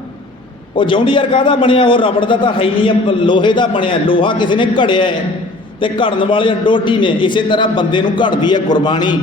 ਉਹ ਜੌਂਡੀਆਰ ਕਾਹਦਾ ਬਣਿਆ? ਉਹ ਰਬੜ ਦਾ ਤਾਂ ਹੈ ਹੀ ਨਹੀਂ ਹੈ ਲੋਹੇ ਦਾ ਬਣਿਆ, ਲੋਹਾ ਕਿਸੇ ਨੇ ਘੜਿਆ ਹੈ ਤੇ ਘੜਨ ਵਾਲੇ ਡੋਟੀ ਨੇ, ਇਸੇ ਤਰ੍ਹਾਂ ਬੰਦੇ ਨੂੰ ਘੜਦੀ ਹੈ ਗੁਰਬਾਣੀ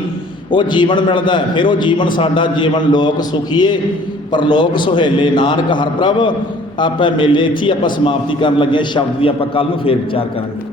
ਉਹ ਜੀਵਨ ਮਿਲਦਾ ਫਿਰ ਉਹ ਜੀਵਨ ਸਾਡਾ ਜੀਵਨ ਲੋਕ ਸੁਖੀਏ, ਪਰਲੋਕ ਸੁਹੇਲੇ। ਨਾਨਕ ਹਰ ਪ੍ਰਭ, ਆਪਾਂ ਮੇਲੇ ਇੱਥੇ ਹੀ ਆਪਾਂ ਸਮਾਪਤੀ ਕਰਨ ਲੱਗੇ ਹਾਂ। ਸ਼ਬਦ ਦੀ ਆਪਾਂ ਕੱਲ ਨੂੰ ਫੇਰ ਵਿਚਾਰ ਕਰਾਂਗੇ।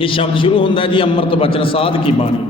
ਇਹ ਸ਼ਬਦ ਸ਼ੁਰੂ ਹੁੰਦਾ ਜੀ, ਅੰਮ੍ਰਿਤ ਬਚਨ ਸਾਧ ਕੀ ਬਾਣੀ?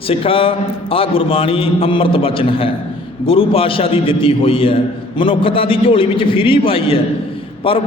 ਸਿੱਖਾ ਆ ਗੁਰਬਾਣੀ ਅੰਮ੍ਰਿਤ ਬਚਨ ਹੈ। ਗੁਰੂ ਪਾਤਸ਼ਾਹ ਦੀ ਦਿੱਤੀ ਹੋਈ ਹੈ। ਮਨੁੱਖਤਾ ਦੀ ਝੋਲੀ ਵਿੱਚ ਫਿਰੀ ਪਾਈ ਹੈ। ਪਰ